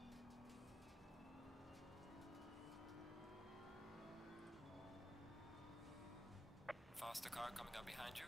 Faster car coming up behind you.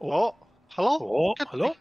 Oh, hello. Oh, hello,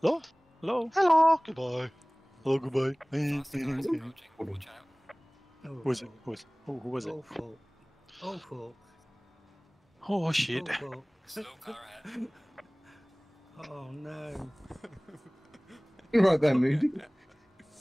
hello, hello. Hello. Goodbye. Hello, goodbye. Faster car is approaching. Watch out. oh, Who was it? Who was it? Who, who was it? Awful. Awful. Oh shit! Awful. Slow car ahead. Oh no. right there, Moody.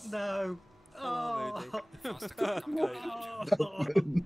No. Hello, Oh. Moody. Oh. Faster car coming up behind you.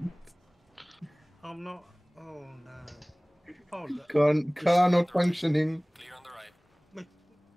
I'm not. Oh no. Oh car, car not functioning. Clear on the right.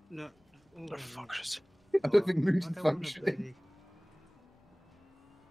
no. Oh, Motherfuckers. I don't think I Moody's don't functioning.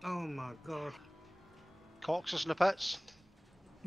Oh my god. Cox is in the pits.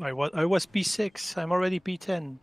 I was I was P6. I'm already P10,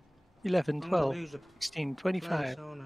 11, 12, 16, 25. aren't I?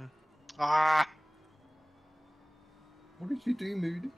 Ah. What did you do, Moody?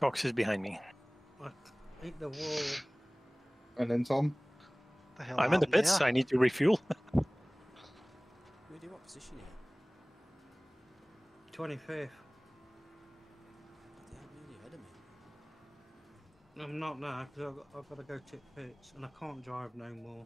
Cox is behind me. I hit the wall. And then Tom. The hell I'm in the pits. there? I need to refuel. Moody, what position are you? 25th. Bloody hell, Moody, ahead of me. I'm not now because I've, got- I've got to go tip pits and I can't drive no more.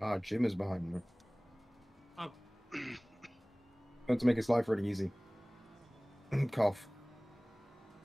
Ah, Jim is behind me. Oh. Going to make his life really easy. Cough.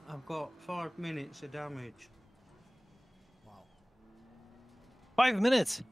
I've got five minutes of damage. Wow. Five minutes.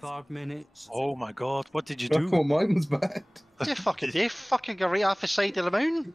Five minutes. Oh my god! What did you do? thought mine was bad. You fucking, you fucking go right off the side of the moon.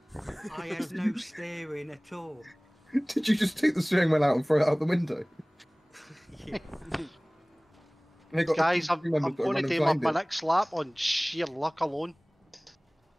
I had no steering at all. Did you just take the steering wheel out and throw it out the window? Yeah. And the Guys, I'm, I'm going to do my, my next lap on sheer luck alone.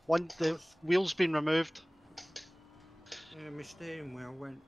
One, the wheel's been removed. Yeah, my steering wheel went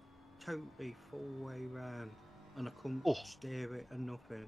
totally full way round and I couldn't Oh. steer it and nothing.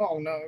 Oh no!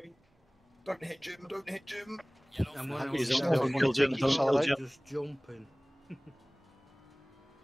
Don't hit Jim! Don't hit Jim! Yellow And when flag. I was He's on- don't kill Jim, don't kill just jumping.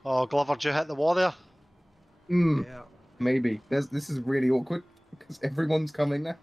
Oh, Glover, did you hit the wall there? Hmm, Yeah. maybe. There's, this is really awkward because everyone's coming now.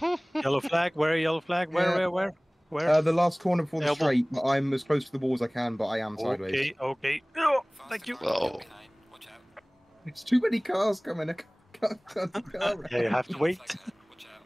yellow flag. Where? Yellow flag. Where? Yeah. Where? Where? Where? Uh, the last corner before the Elbow. straight, but I'm as close to the wall as I can, but I am sideways. okay. Okay. Oh, thank you. car coming up Oh. behind. Watch out. There's too many cars coming. I can't turn the car around. Yeah, you have to wait. flag ahead. Watch out.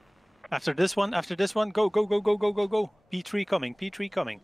After this one, after this one, go, go, go, go, go, go, go. P3 coming. P3 coming.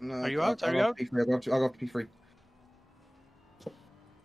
No, Are you I'll- out? Are I'll you out? P3, I'll go to, I'll go to P3.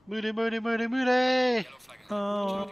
Moody, moody, moody, moody! Yellow flag ahead. Oh.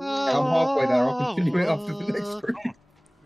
I'm halfway there. I'll continue it after the next oh. group. Who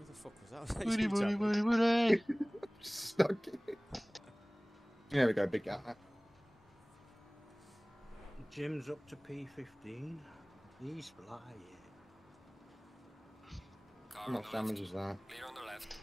the fuck was that? Moody, moody, Jack? moody, moody! Stuck. There we go, big gap. Jim's up to P15. He's flying. Car How much the left. damage is that? Clear on the left.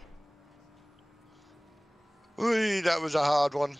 Whee, that was a hard one.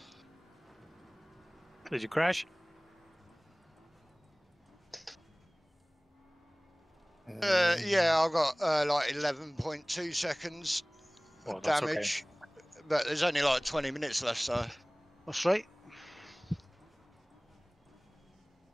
Did you crash? Uh, yeah, I got uh, like 11.2 seconds Oh, of okay. damage, but there's only like 20 minutes left, so That's right.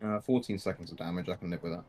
Uh, 14 seconds of damage. I can live with that.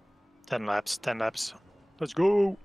10 laps. 10 laps. Let's go.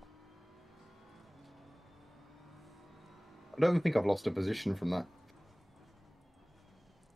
I don't think I've lost a position from that.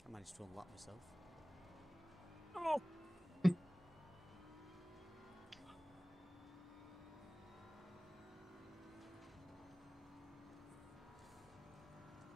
I managed to unlock myself. Oh.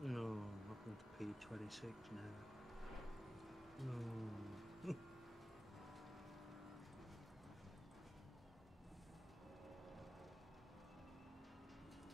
no, oh, welcome to P26.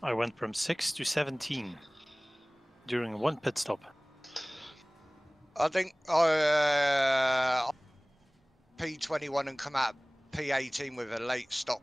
I went from six to seventeen during one pit stop. I think I uh, P21 and come out P18 with a late stop.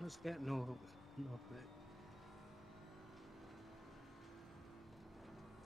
Let's get no, no bit.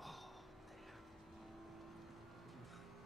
Oh, dear.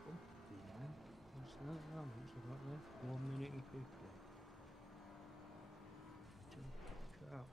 Fucking hell. What's that? How much have I got left? One minute and fifty. Check it out.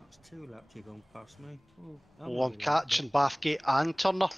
That's two laps you've gone past me. Oh, that Well, I'm might be lap catching Bathgate and Turner.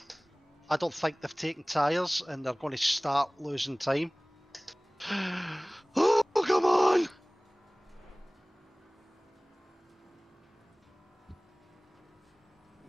I don't think they've taken tyres and they're going to start losing time. Oh, come on!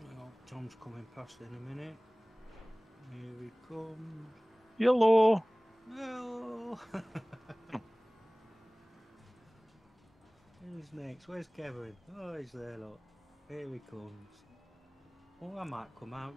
Well, Tom's coming past in a minute. Here he comes. Yellow. No. Who's next? Where's Kevin? Oh, he's there, look. Here he comes. Oh, I might come out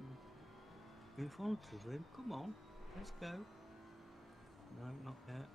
in front of him. Come on, let's go. No, not yet.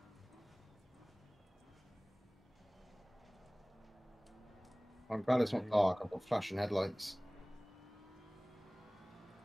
I'm glad it's not dark. I've got flashing headlights.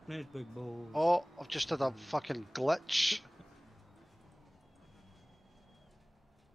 There's big balls. Oh, I've just had a fucking glitch.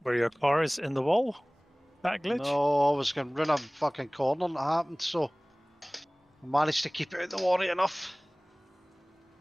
Where your car is in the wall? That glitch? No, I was going to run a fucking corner and it happened, so I managed to keep it out the water enough.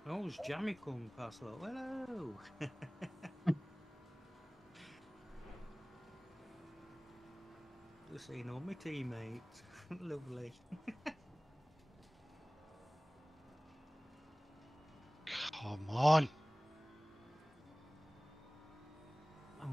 Oh, it's Jammy coming past. Look, hello. Just seeing all my teammates. Lovely. Come on. Oh,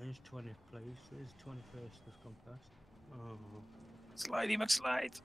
there's 20th place. There's 21st that's gone past. Oh, Slidey McSlide.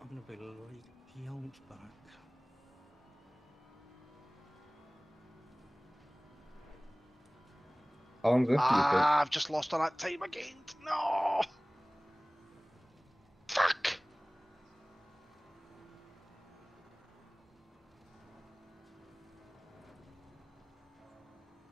I'm gonna be late. Jones back. How long's left? do you think? Ah, I've just lost on that time again. No!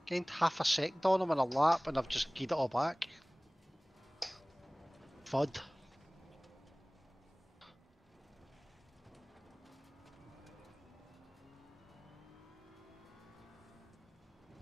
Gained half a second on him in a lap and I've just keyed it all back. Fud.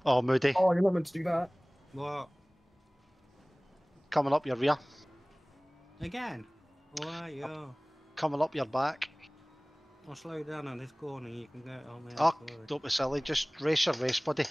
Oh, Moody, Oh, you're not meant to do that. What? coming up your rear, Again? Alright, yeah. coming up your back. I'll slow down on this corner. You can get on me. Oh, ah, don't be silly, just race your race, buddy.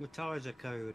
My tyres are code.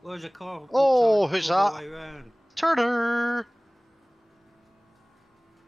Where's the car? Oh, who's all the that? way round? Turner!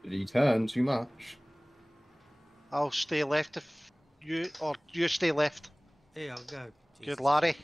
Did he turn too much? I'll stay left if you, or you stay left. Here, I'll go. Good, Jesus, Larry.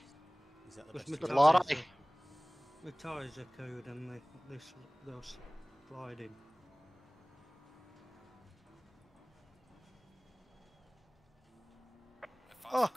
Is that the Because best Good can lad, tyres are, my tyres are code and they, this, they're sliding. Oh.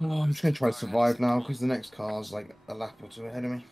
Car is approaching. Oh, I'm just gonna try to survive now because the next car's like a lap or two ahead of me.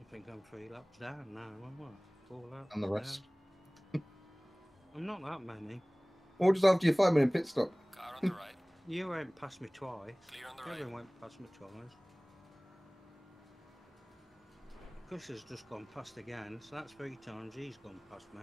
I think I'm three laps down now, am I? Four laps. And the rest. I'm not that many. Or just after your five minute pit stop. Car on the right. You went past me twice. Clear on the right. Kevin went past me twice. Chris has just gone past again, so that's three times he's gone past me.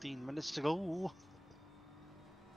Fifteen minutes to go.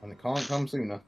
And it can't come sooner.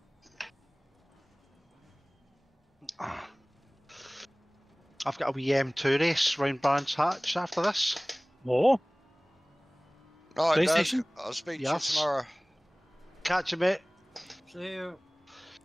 I've got a wee M2 race round Brands Hatch after this. Oh, Right, Doug, PlayStation? I'll speak Yes. to you tomorrow. Catch you, mate. See you.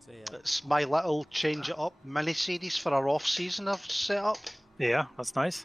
So yeah, It's my little change it up mini series for our off season I've set up. yeah, that's nice.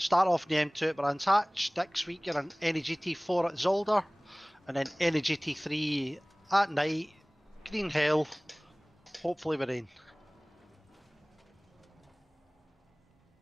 Start off in the M2 at Brands Hatch. Next week you're in NEGT4 at Zolder. And then NEGT3 at night. Green Hell. Hopefully we're in.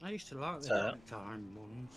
I used to like the Uh, night time ones.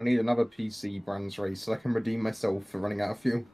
I need another PC brands race so I can redeem myself for running out of fuel.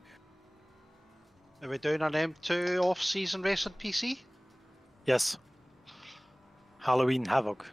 Are we doing an M2 off-season race on PC? Yes. Halloween Havoc.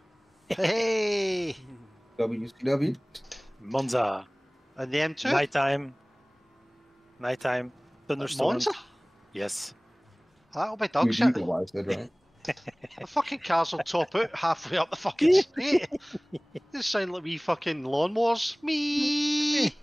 hey! WCW. Monza. And the M2? Nighttime. Nighttime. At Thunderstorm. Monza? Yes. That'll be dog you shit. got what I said, right? The fucking cars will top out halfway up the fucking street. Just sound like we fucking lawnmowers. Me.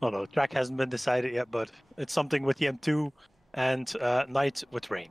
Oh no, track hasn't been decided yet, but it's something with the M2 and uh, night with rain.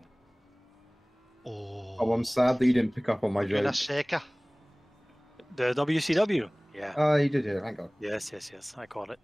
Oh, Oh, I'm sad that you didn't pick up on my joke. a. The WCW. Yeah. Oh, you did it. Thank God. Yes, yes, yes. I caught it.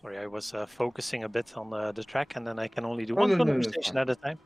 Sorry, I was uh, focusing a bit on uh, the track, and then I can only do Oh, one no, no, no, it's conversation at a time.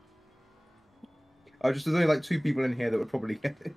I just there's only like two people in here that would probably get it.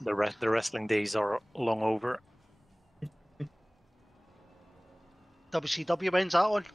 the re- the wrestling days are long over. WCW wins that one.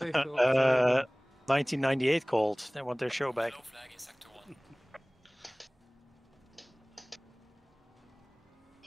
Uh, 1998 called. They want their show back. Yellow flag in sector one.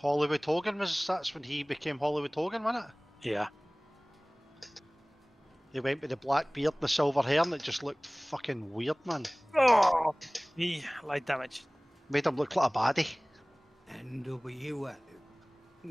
Hollywood Hogan was that's when he became Hollywood Hogan, wasn't it? Yeah. He went with the black beard and the silver hair and it just looked fucking weird, man. Oh, me light damage. Made him look like a baddie. NWA.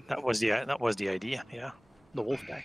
That was the that was the idea. Yeah. The wolf Wolfpack.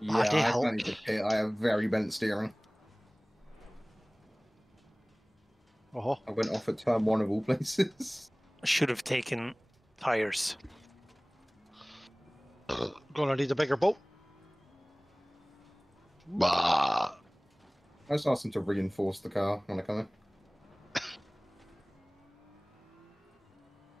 Yeah, I hell. can't even hit. I have very bent steering. Oh, I went off at turn one of all places. Should have taken tires. gonna need a bigger boat. Bah. I just asked them to reinforce the car when I come in.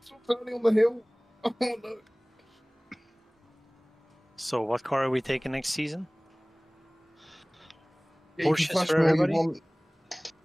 It's burning on the hill. Oh no. So what car are we taking next season? Yeah, you Porsches for me all you everybody?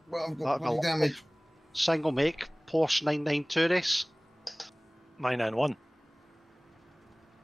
Well, I've got That'd be bloody lovely. damage. Single make Porsche 992 race. 991.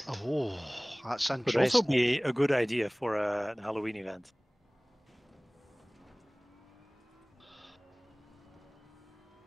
Oh, that's Could interesting. also be a good idea for a Halloween event.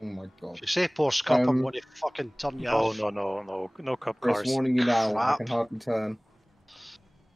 Oh my god. If you say Porsche Cup, I'm Um, going to fucking turn you No, off. no, no, no, no cup Chris, cars. warning you now. I Crap. can hardly turn.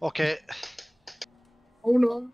Okay, Oh no.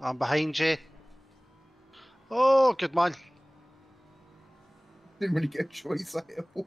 I'm behind you. Oh, good man. Didn't really get a choice. I all.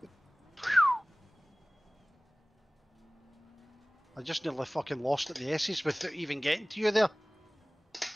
I just nearly fucking lost at the S's without even getting to you there.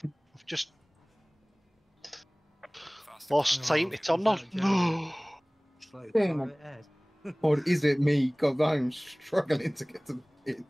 I've just Faster lost Oh, time to turn on. is that Jeremy? Slow Damn. Or is it me? God, I'm struggling to get to it.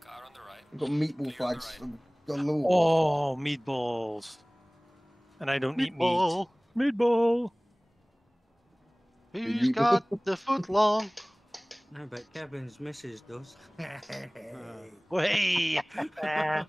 car on the right. I've got meatball Clear flags. right. Galore. Oh, meatballs. And I don't eat meat. Meatball, Meatball. who's got the foot long? No, but Kevin's missus does. Hey,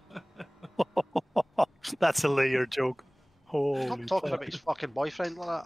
That's a layer joke. Holy stop talking fuck. about his fucking boyfriend like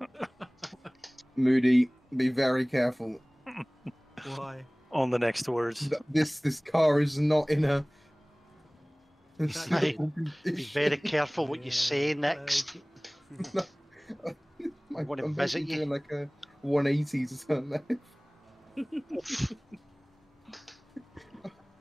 that. Moody, be very careful. Why? On the next words. This this car is not in a. in Be very careful what you say well, next. My- wanna I'm visit basically you. doing like a 180 to turn left.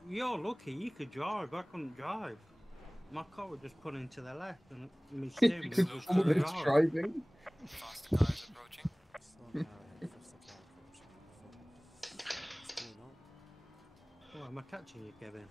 You're lucky you could drive. I couldn't drive. My car would just put into the left and my steering was all to the this right. driving. Faster car is approaching. Slow down, first of all, coach. Still not. Oh, am I catching you, Kevin?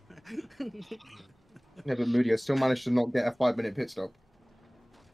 Yeah, but Moody, I still managed to not get a five minute pit stop.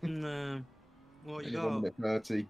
no. What you got? one minute 30.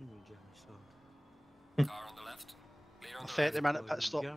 Oh, Jamie, sorry. Car on the left. Clear on A the 30 right. minute Oh, pit stop.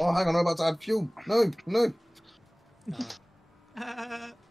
Oh, hang on, I'm about to add fuel. No, no. Ah.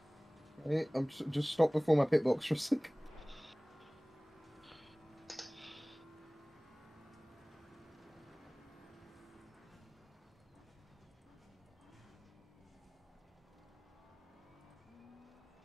Hey, I'm just, just stop before my pit box for a sec.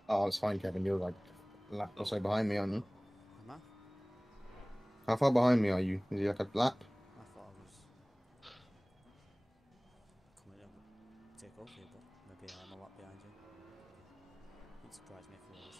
Oh, it's fine, Kevin. You're like a lap or so behind me, aren't you? How far behind me are you? Is he like a lap? I thought I was coming up to take over you, but maybe I'm a lot behind you. Wouldn't surprise me if it was.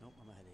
Nope, I'm ahead of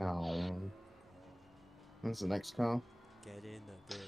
you. Oh. When's the next car? Get in the bridge.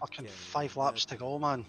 Fucking get in five the laps to go, man.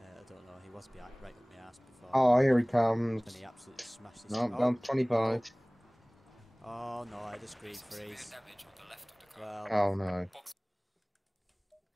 Uh, I don't know, he was behind, right up my ass before. Oh, here he comes. Then he absolutely smashed his No, oh, I'm down 25. oh no, I had a screen Significant freeze. damage on the left of the car. Well,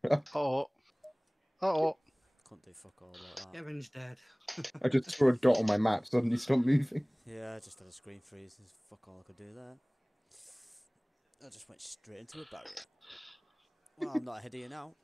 Oh no. Oh. Uh oh. Couldn't do fuck all about that. Kevin's dead. I just saw a dot on my map, suddenly stopped moving. Yeah, I just had a screen freeze. There's fuck all I could do there. I just went straight into a barrier. Well, I'm not ahead of you now.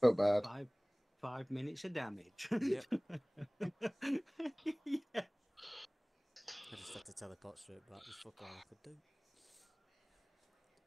Felt bad. Five, five minutes of damage. Yep. yeah. I just had to teleport straight back. There's fuck all I could do.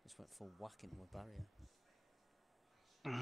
Just went full whack into a barrier. Does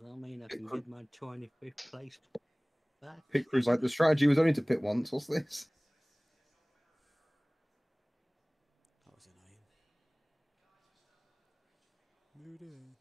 that mean I can get my 25th place back? Pit crew's like, the strategy was only to pit once. What's this? That was annoying. Moody.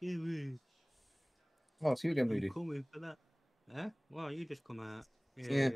Yeah, Oh, see you again, I'm Moody. coming for that. Huh? Well, you just come out. Yeah. Yeah.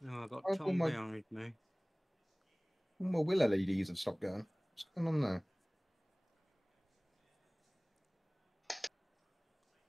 No, I got I've got Tom my- behind me. All my Will LEDs have stopped going. What's going on there?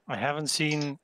I haven't seen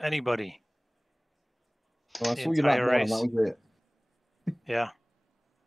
anybody. Oh, I saw you lap entire one, race. that was it. Yeah.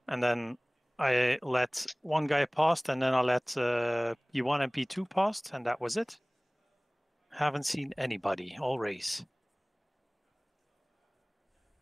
And then I let one guy past, and then I let uh, P1 and P2 past, and that was it. Haven't seen anybody all race.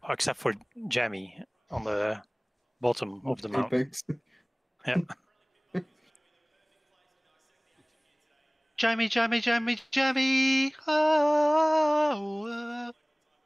Oh, except for Jammy on the bottom of the Two mountain. pigs. Jammy, jammy, jammy, jammy. Oh, uh,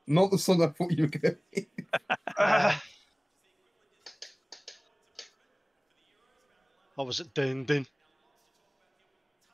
Not the song I thought you were going to ah. What was it? Dun dun.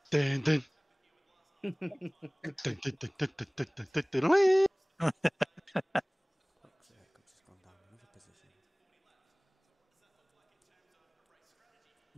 Dun dun. Dun, dun, dun, dun, dun, dun, dun, dun, dun,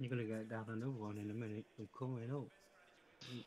You're gonna get down another one in a minute. I'm coming up.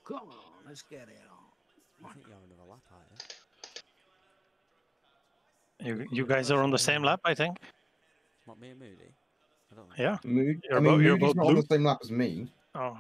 Come on, let's get it on. I think you're on another lap, aren't You, you? you guys are on the same lap, I think. What, me and Moody? I don't know. Yeah. Moody, You're I mean, both- you're Moody's both not on the same lap as me. Oh,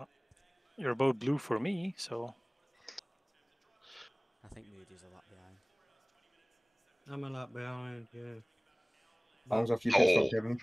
you're both blue for me, so I think Moody's a lap behind. I'm a lap behind, yeah. I was after you pit Oh. stop, Kevin.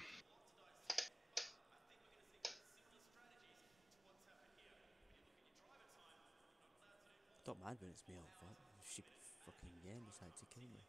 Don't mind when it's me on foot. Stupid fucking game decided to kill me.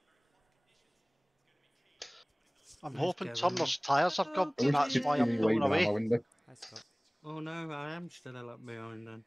I'm Nice, hoping Kevin. Turner's tyres have Oh, gone. I wish That's you'd why see I'm me pulling waving out my away. window. Hi, Scott. Oh no, I am still a lap behind then.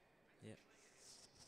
Yep.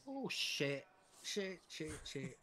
Oh shit. Shit, shit, shit.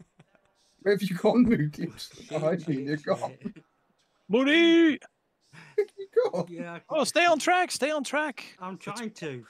Where have you gone, Moody? I'm just shit, behind me. You're gone. shit. Moody. You're gone. Yeah, Oh, stay on track. Stay on track. I'm trying to.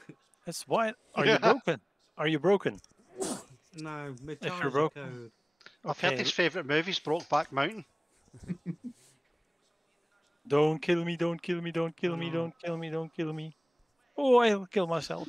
That's why. Are you broken? Are you broken? No, my you're tires broke- code. I've heard Okay. his favourite movies, Brokeback Mountain. Don't kill me, don't kill me, don't kill me, don't kill me, don't kill me. Oh, I'll kill myself.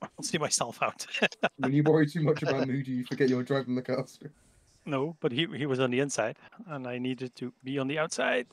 I'll see myself out. When you worry too much about Moody, you forget you're driving the car. no, but he he was on the inside, and I needed to be on the outside.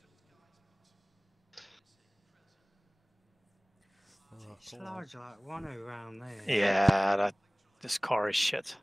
Oh, It's large like one around there. Yeah, that this car is shit.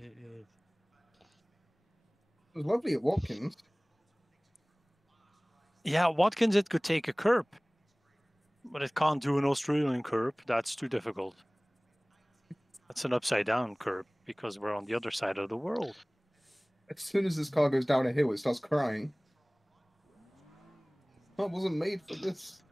It is. It was lovely at Watkins. Yeah, Watkins it could take a curb. But it can't do an Australian curb. That's too difficult. That's an upside down curb because we're on the other side of the world. As soon as this car goes down a hill, it starts crying. I wasn't made for this.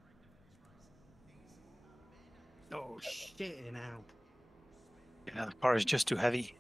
Oh shit! Now. Yeah, the car is just too heavy.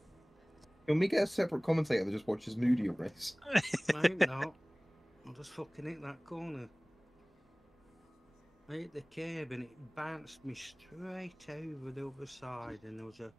Can we get a separate commentator that just watches Moody race? Mate, no. I'm just fucking hit that corner. I hit the curb and it bounced me straight over the other side, and there was a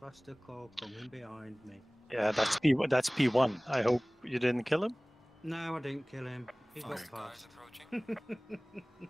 faster car coming behind me. Yeah, that's P. That's P one. I hope you didn't kill him. No, I didn't kill him. He got past. approaching.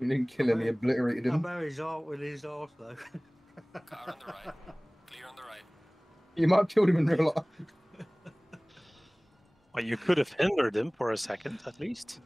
We didn't kill him, he obliterated him. I him. bet his heart with his horse though. Car on the right. Clear on the right. You might have killed him in real life. Well, you could have hindered him for a second at least.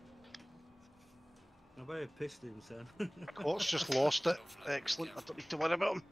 I bet he pissed him, son. Court's just lost it. Excellent. I don't need to worry about him.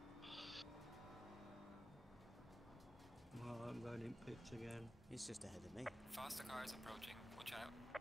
well, I'm going in pits again. He's just ahead of me. Faster cars approaching. Watch out.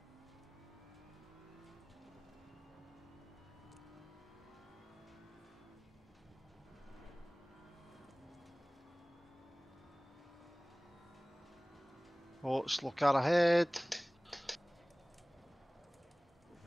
Oh, slow car ahead.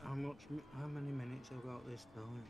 How much? How many minutes have I got this time?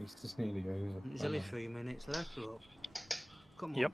It's just nearly over. There's only three minutes left. Look. Come on. Yep.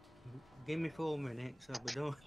Give me four minutes. I'll be done.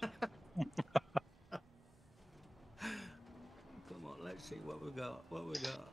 Come on. Let's see what we got. What we got.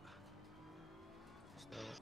Start.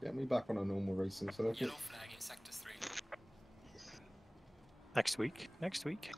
Get me back on a normal racing circuit. Yellow flag in sector 3. Next week. Next week.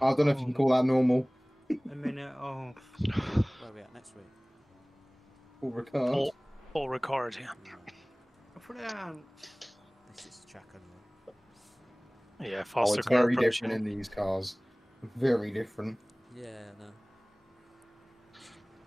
I don't know if you can call that normal. A minute off. Where are we at next week? Paul Ricard. Full, full record. Yeah. France. This is track and run. Yeah. Oh, Faster it's car very approaching. different in these cars. Very different. Yeah,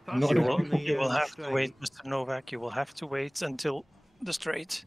no. Not You will, the, you will have to wait, Mr. Novak. You will have to wait until the straight.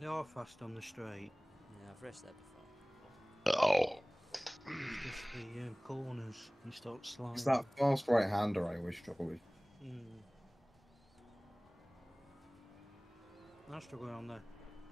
They are fast on the straight. Yeah, I've there before. Oh. It's just the um, corners. You start sliding. It's that fast right hander I always struggle with. Mm. I struggle on the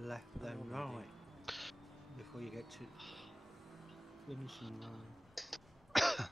left, then Oh, maybe. right. Before you get to finishing line.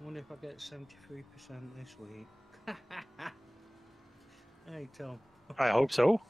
I wonder if I get 73% this week. hey, Tom. I hope so.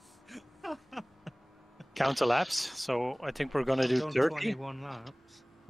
Count the laps. So I think we're gonna do Done 30. 21 laps.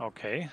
Okay.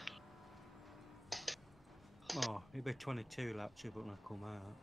Oh, it'll be 22 laps if when I come out.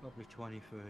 Probably 23.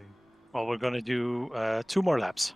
Well, we're gonna do uh, two more laps.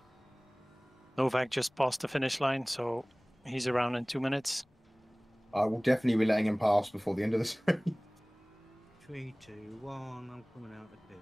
Novak just passed the finish line, so he's around in two minutes. I will definitely be letting him pass before the end of the straight. Three, two, one. I'm coming out the pits.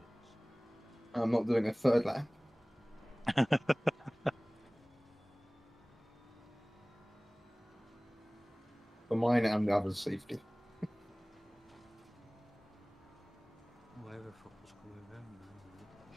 I'm not doing a third lap. For mine and the others' safety. Whatever the fuck was coming around now.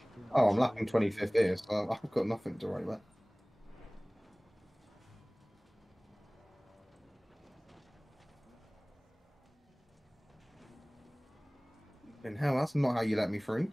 Still Oh, I'm lapping 25th here, so I've got nothing to worry about. And hell, that's not how you let me through.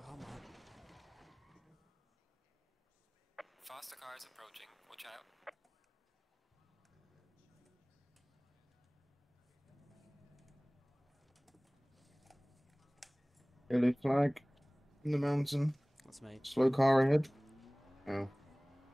Oh man. Faster cars approaching. Watch out. Yellow flag in the mountain. That's me. Slow car ahead. Oh,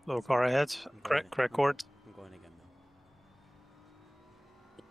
Low car ahead. I'm going Correct, correct I'm- court. I'm going again now. Okay,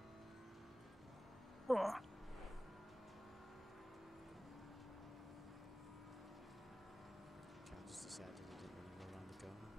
I just decided I didn't want to go around the corner.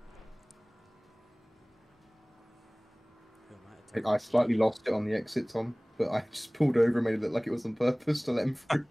Who might have I, taken I the slightly lost it on the exit, Tom, but I just pulled over and made it look like it was on purpose to let him through.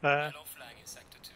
Flag in sector 2.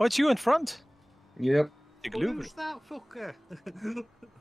oh, it's you in front. yep. The Who's that fucker?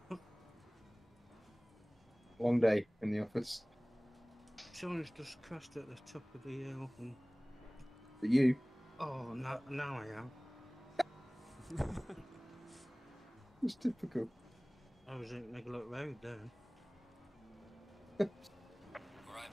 Long day in the office. Someone's just crashed at the top of the hill. And, But you, oh, now, now I am. it's typical. I was in Nicollet Road then. Alright,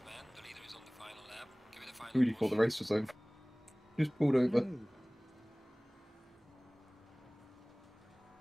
man. The leader is on the final lap. Give it a final Who do you thought the push. race was over? Just pulled over. No.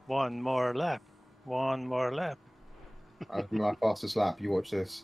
One more lap. One more lap. I've uh, my fastest lap. You watch this.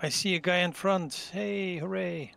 I see a guy in front. Hey, hooray.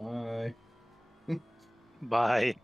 Bye. Bye.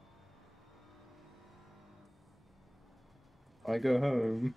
I go home.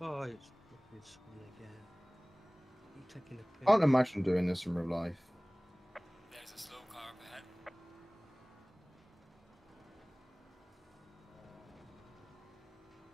Oh, it's fucking sun again. I'm taking a piss. Can't imagine doing this in real life. There's a slow car up ahead.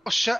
Oh shit!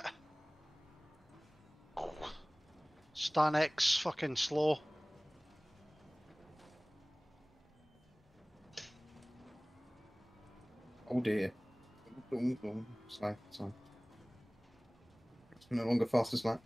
Stan X fucking slow. Oh dear. Sorry, sorry. It's no longer fastest lap.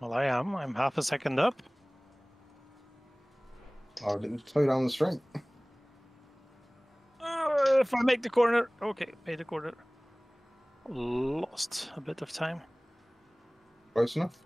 Well, I am. I'm half a second up. Oh, it was toe down the straight. If I make the corner. Okay, made the corner. Lost a bit of time. Close enough.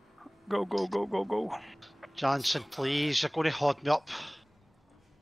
Go, go, go, go, go. Jansen, please, you're going to hod me up.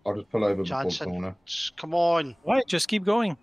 I'll just pull over before the corner. S- Come on. Why? Just keep going.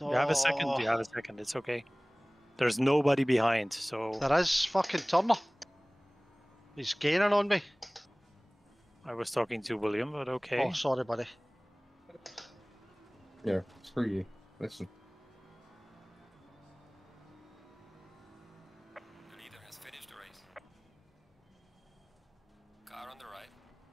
You have a second. You have a second. It's okay. There's nobody behind, so There is fucking Turner. He's gaining on me. I was talking to William, but okay. Oh, sorry, buddy. Yeah, screw you. Listen.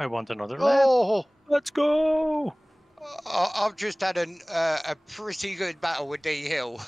I want another oh. Lap. Let's go! I've just had an, uh, a pretty good battle with D Hill.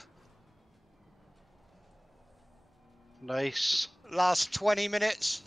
Nice. Last 20 minutes.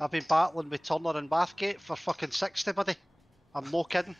I've been battling with Turner and Bathgate for fucking 60, buddy. I'm no kidding.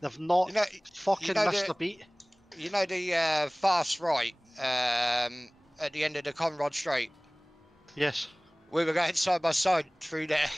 They've not You know, fucking know missed the- a beat. you know the uh, fast right um, at the end of the Conrod Straight. Yes. We were going side by side through there,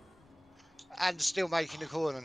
and still making the corner.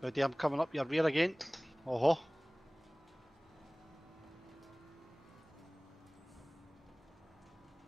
Buddy, I'm coming up your rear again. Oh ho.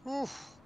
Oof.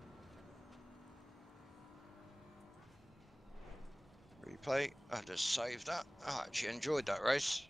Replay. I just saved that. I actually enjoyed that race.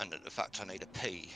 And the fact I need a pee.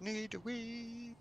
Need a wee.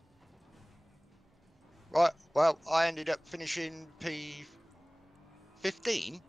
Right, well, I ended up finishing P15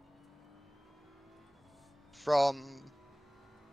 from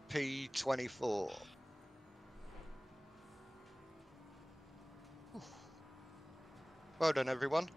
P24. Well done, everyone.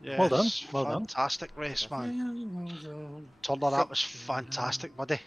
Yes. Well done, well done. fantastic race, man. Well Turner, that was fantastic, buddy.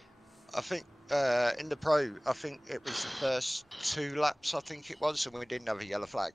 I think uh, in the pro, I think it was the first two laps. I think it was, and we didn't have a yellow flag.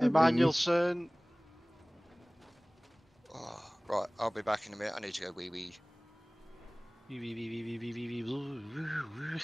Emmanuelson. Oh, right, I'll be back in a minute. I need to go wee wee. Wee, wee, wee, wee, wee, wee, wee, wee, woo, woo, woo.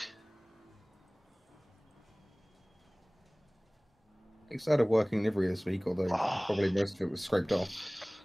It started working livery this week, although Oh. probably most of it was scraped off.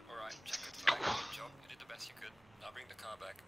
Alright, check it flag. Good job. You did the best you could. Now bring the car back.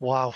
Wow.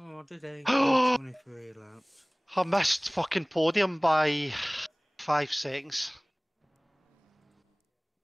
Oh, did I? go 23 laps. I missed fucking podium by five seconds.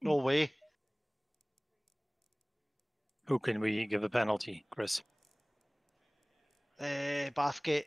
No way. Who can we give a penalty, Chris? Uh, Bathgate.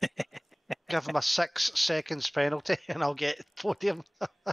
Give him a six seconds penalty and I'll get podium.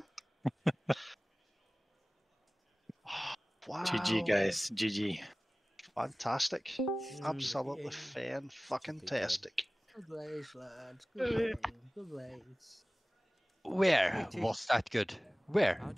wow. GG, guys. GG. Fantastic. Mm, Absolutely yeah. fan fucking tastic. Good lace, lads. Good lace. Good lace. Where was that good? Where? I'll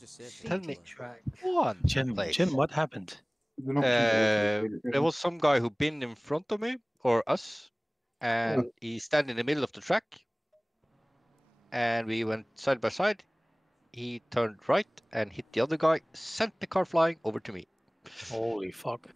Tell me. color. Track. One Jim. Jim, what happened? There's an option to Uh, auto-save it, there isn't was some guy who been in front of me or us, and he stand in the middle of the track, and we went side by side. He turned right and hit the other guy, sent the car flying over to me. Holy fuck.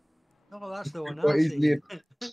Oh, that's the one Quite I easily see.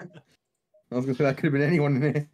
I was gonna say that could have been anyone in here.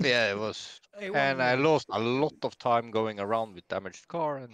Yeah, it was, Hey, and I lost a lot of time going around with damaged car, and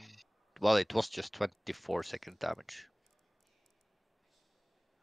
well, it was just 24 second damage.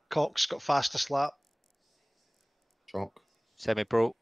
Cox got fastest lap. Shock. Semi-pro.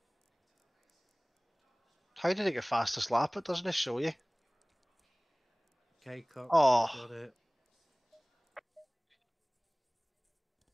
How did it get fastest lap? It doesn't it show you? Okay, Cox. Oh. Got it.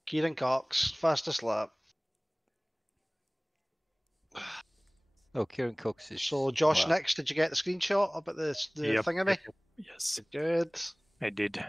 Kieran Cox, fastest lap. Oh, Kieran Cox is. So Josh wow. next, did you get the screenshot about the the Yep, thing of me? Yes, Good. I did. Hope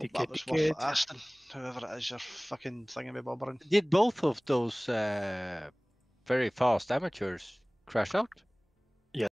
Ticket, that was worth ticket. asking. Whoever it is, you're fucking thinking me bobbering. Did both of those uh, very fast amateurs crash out?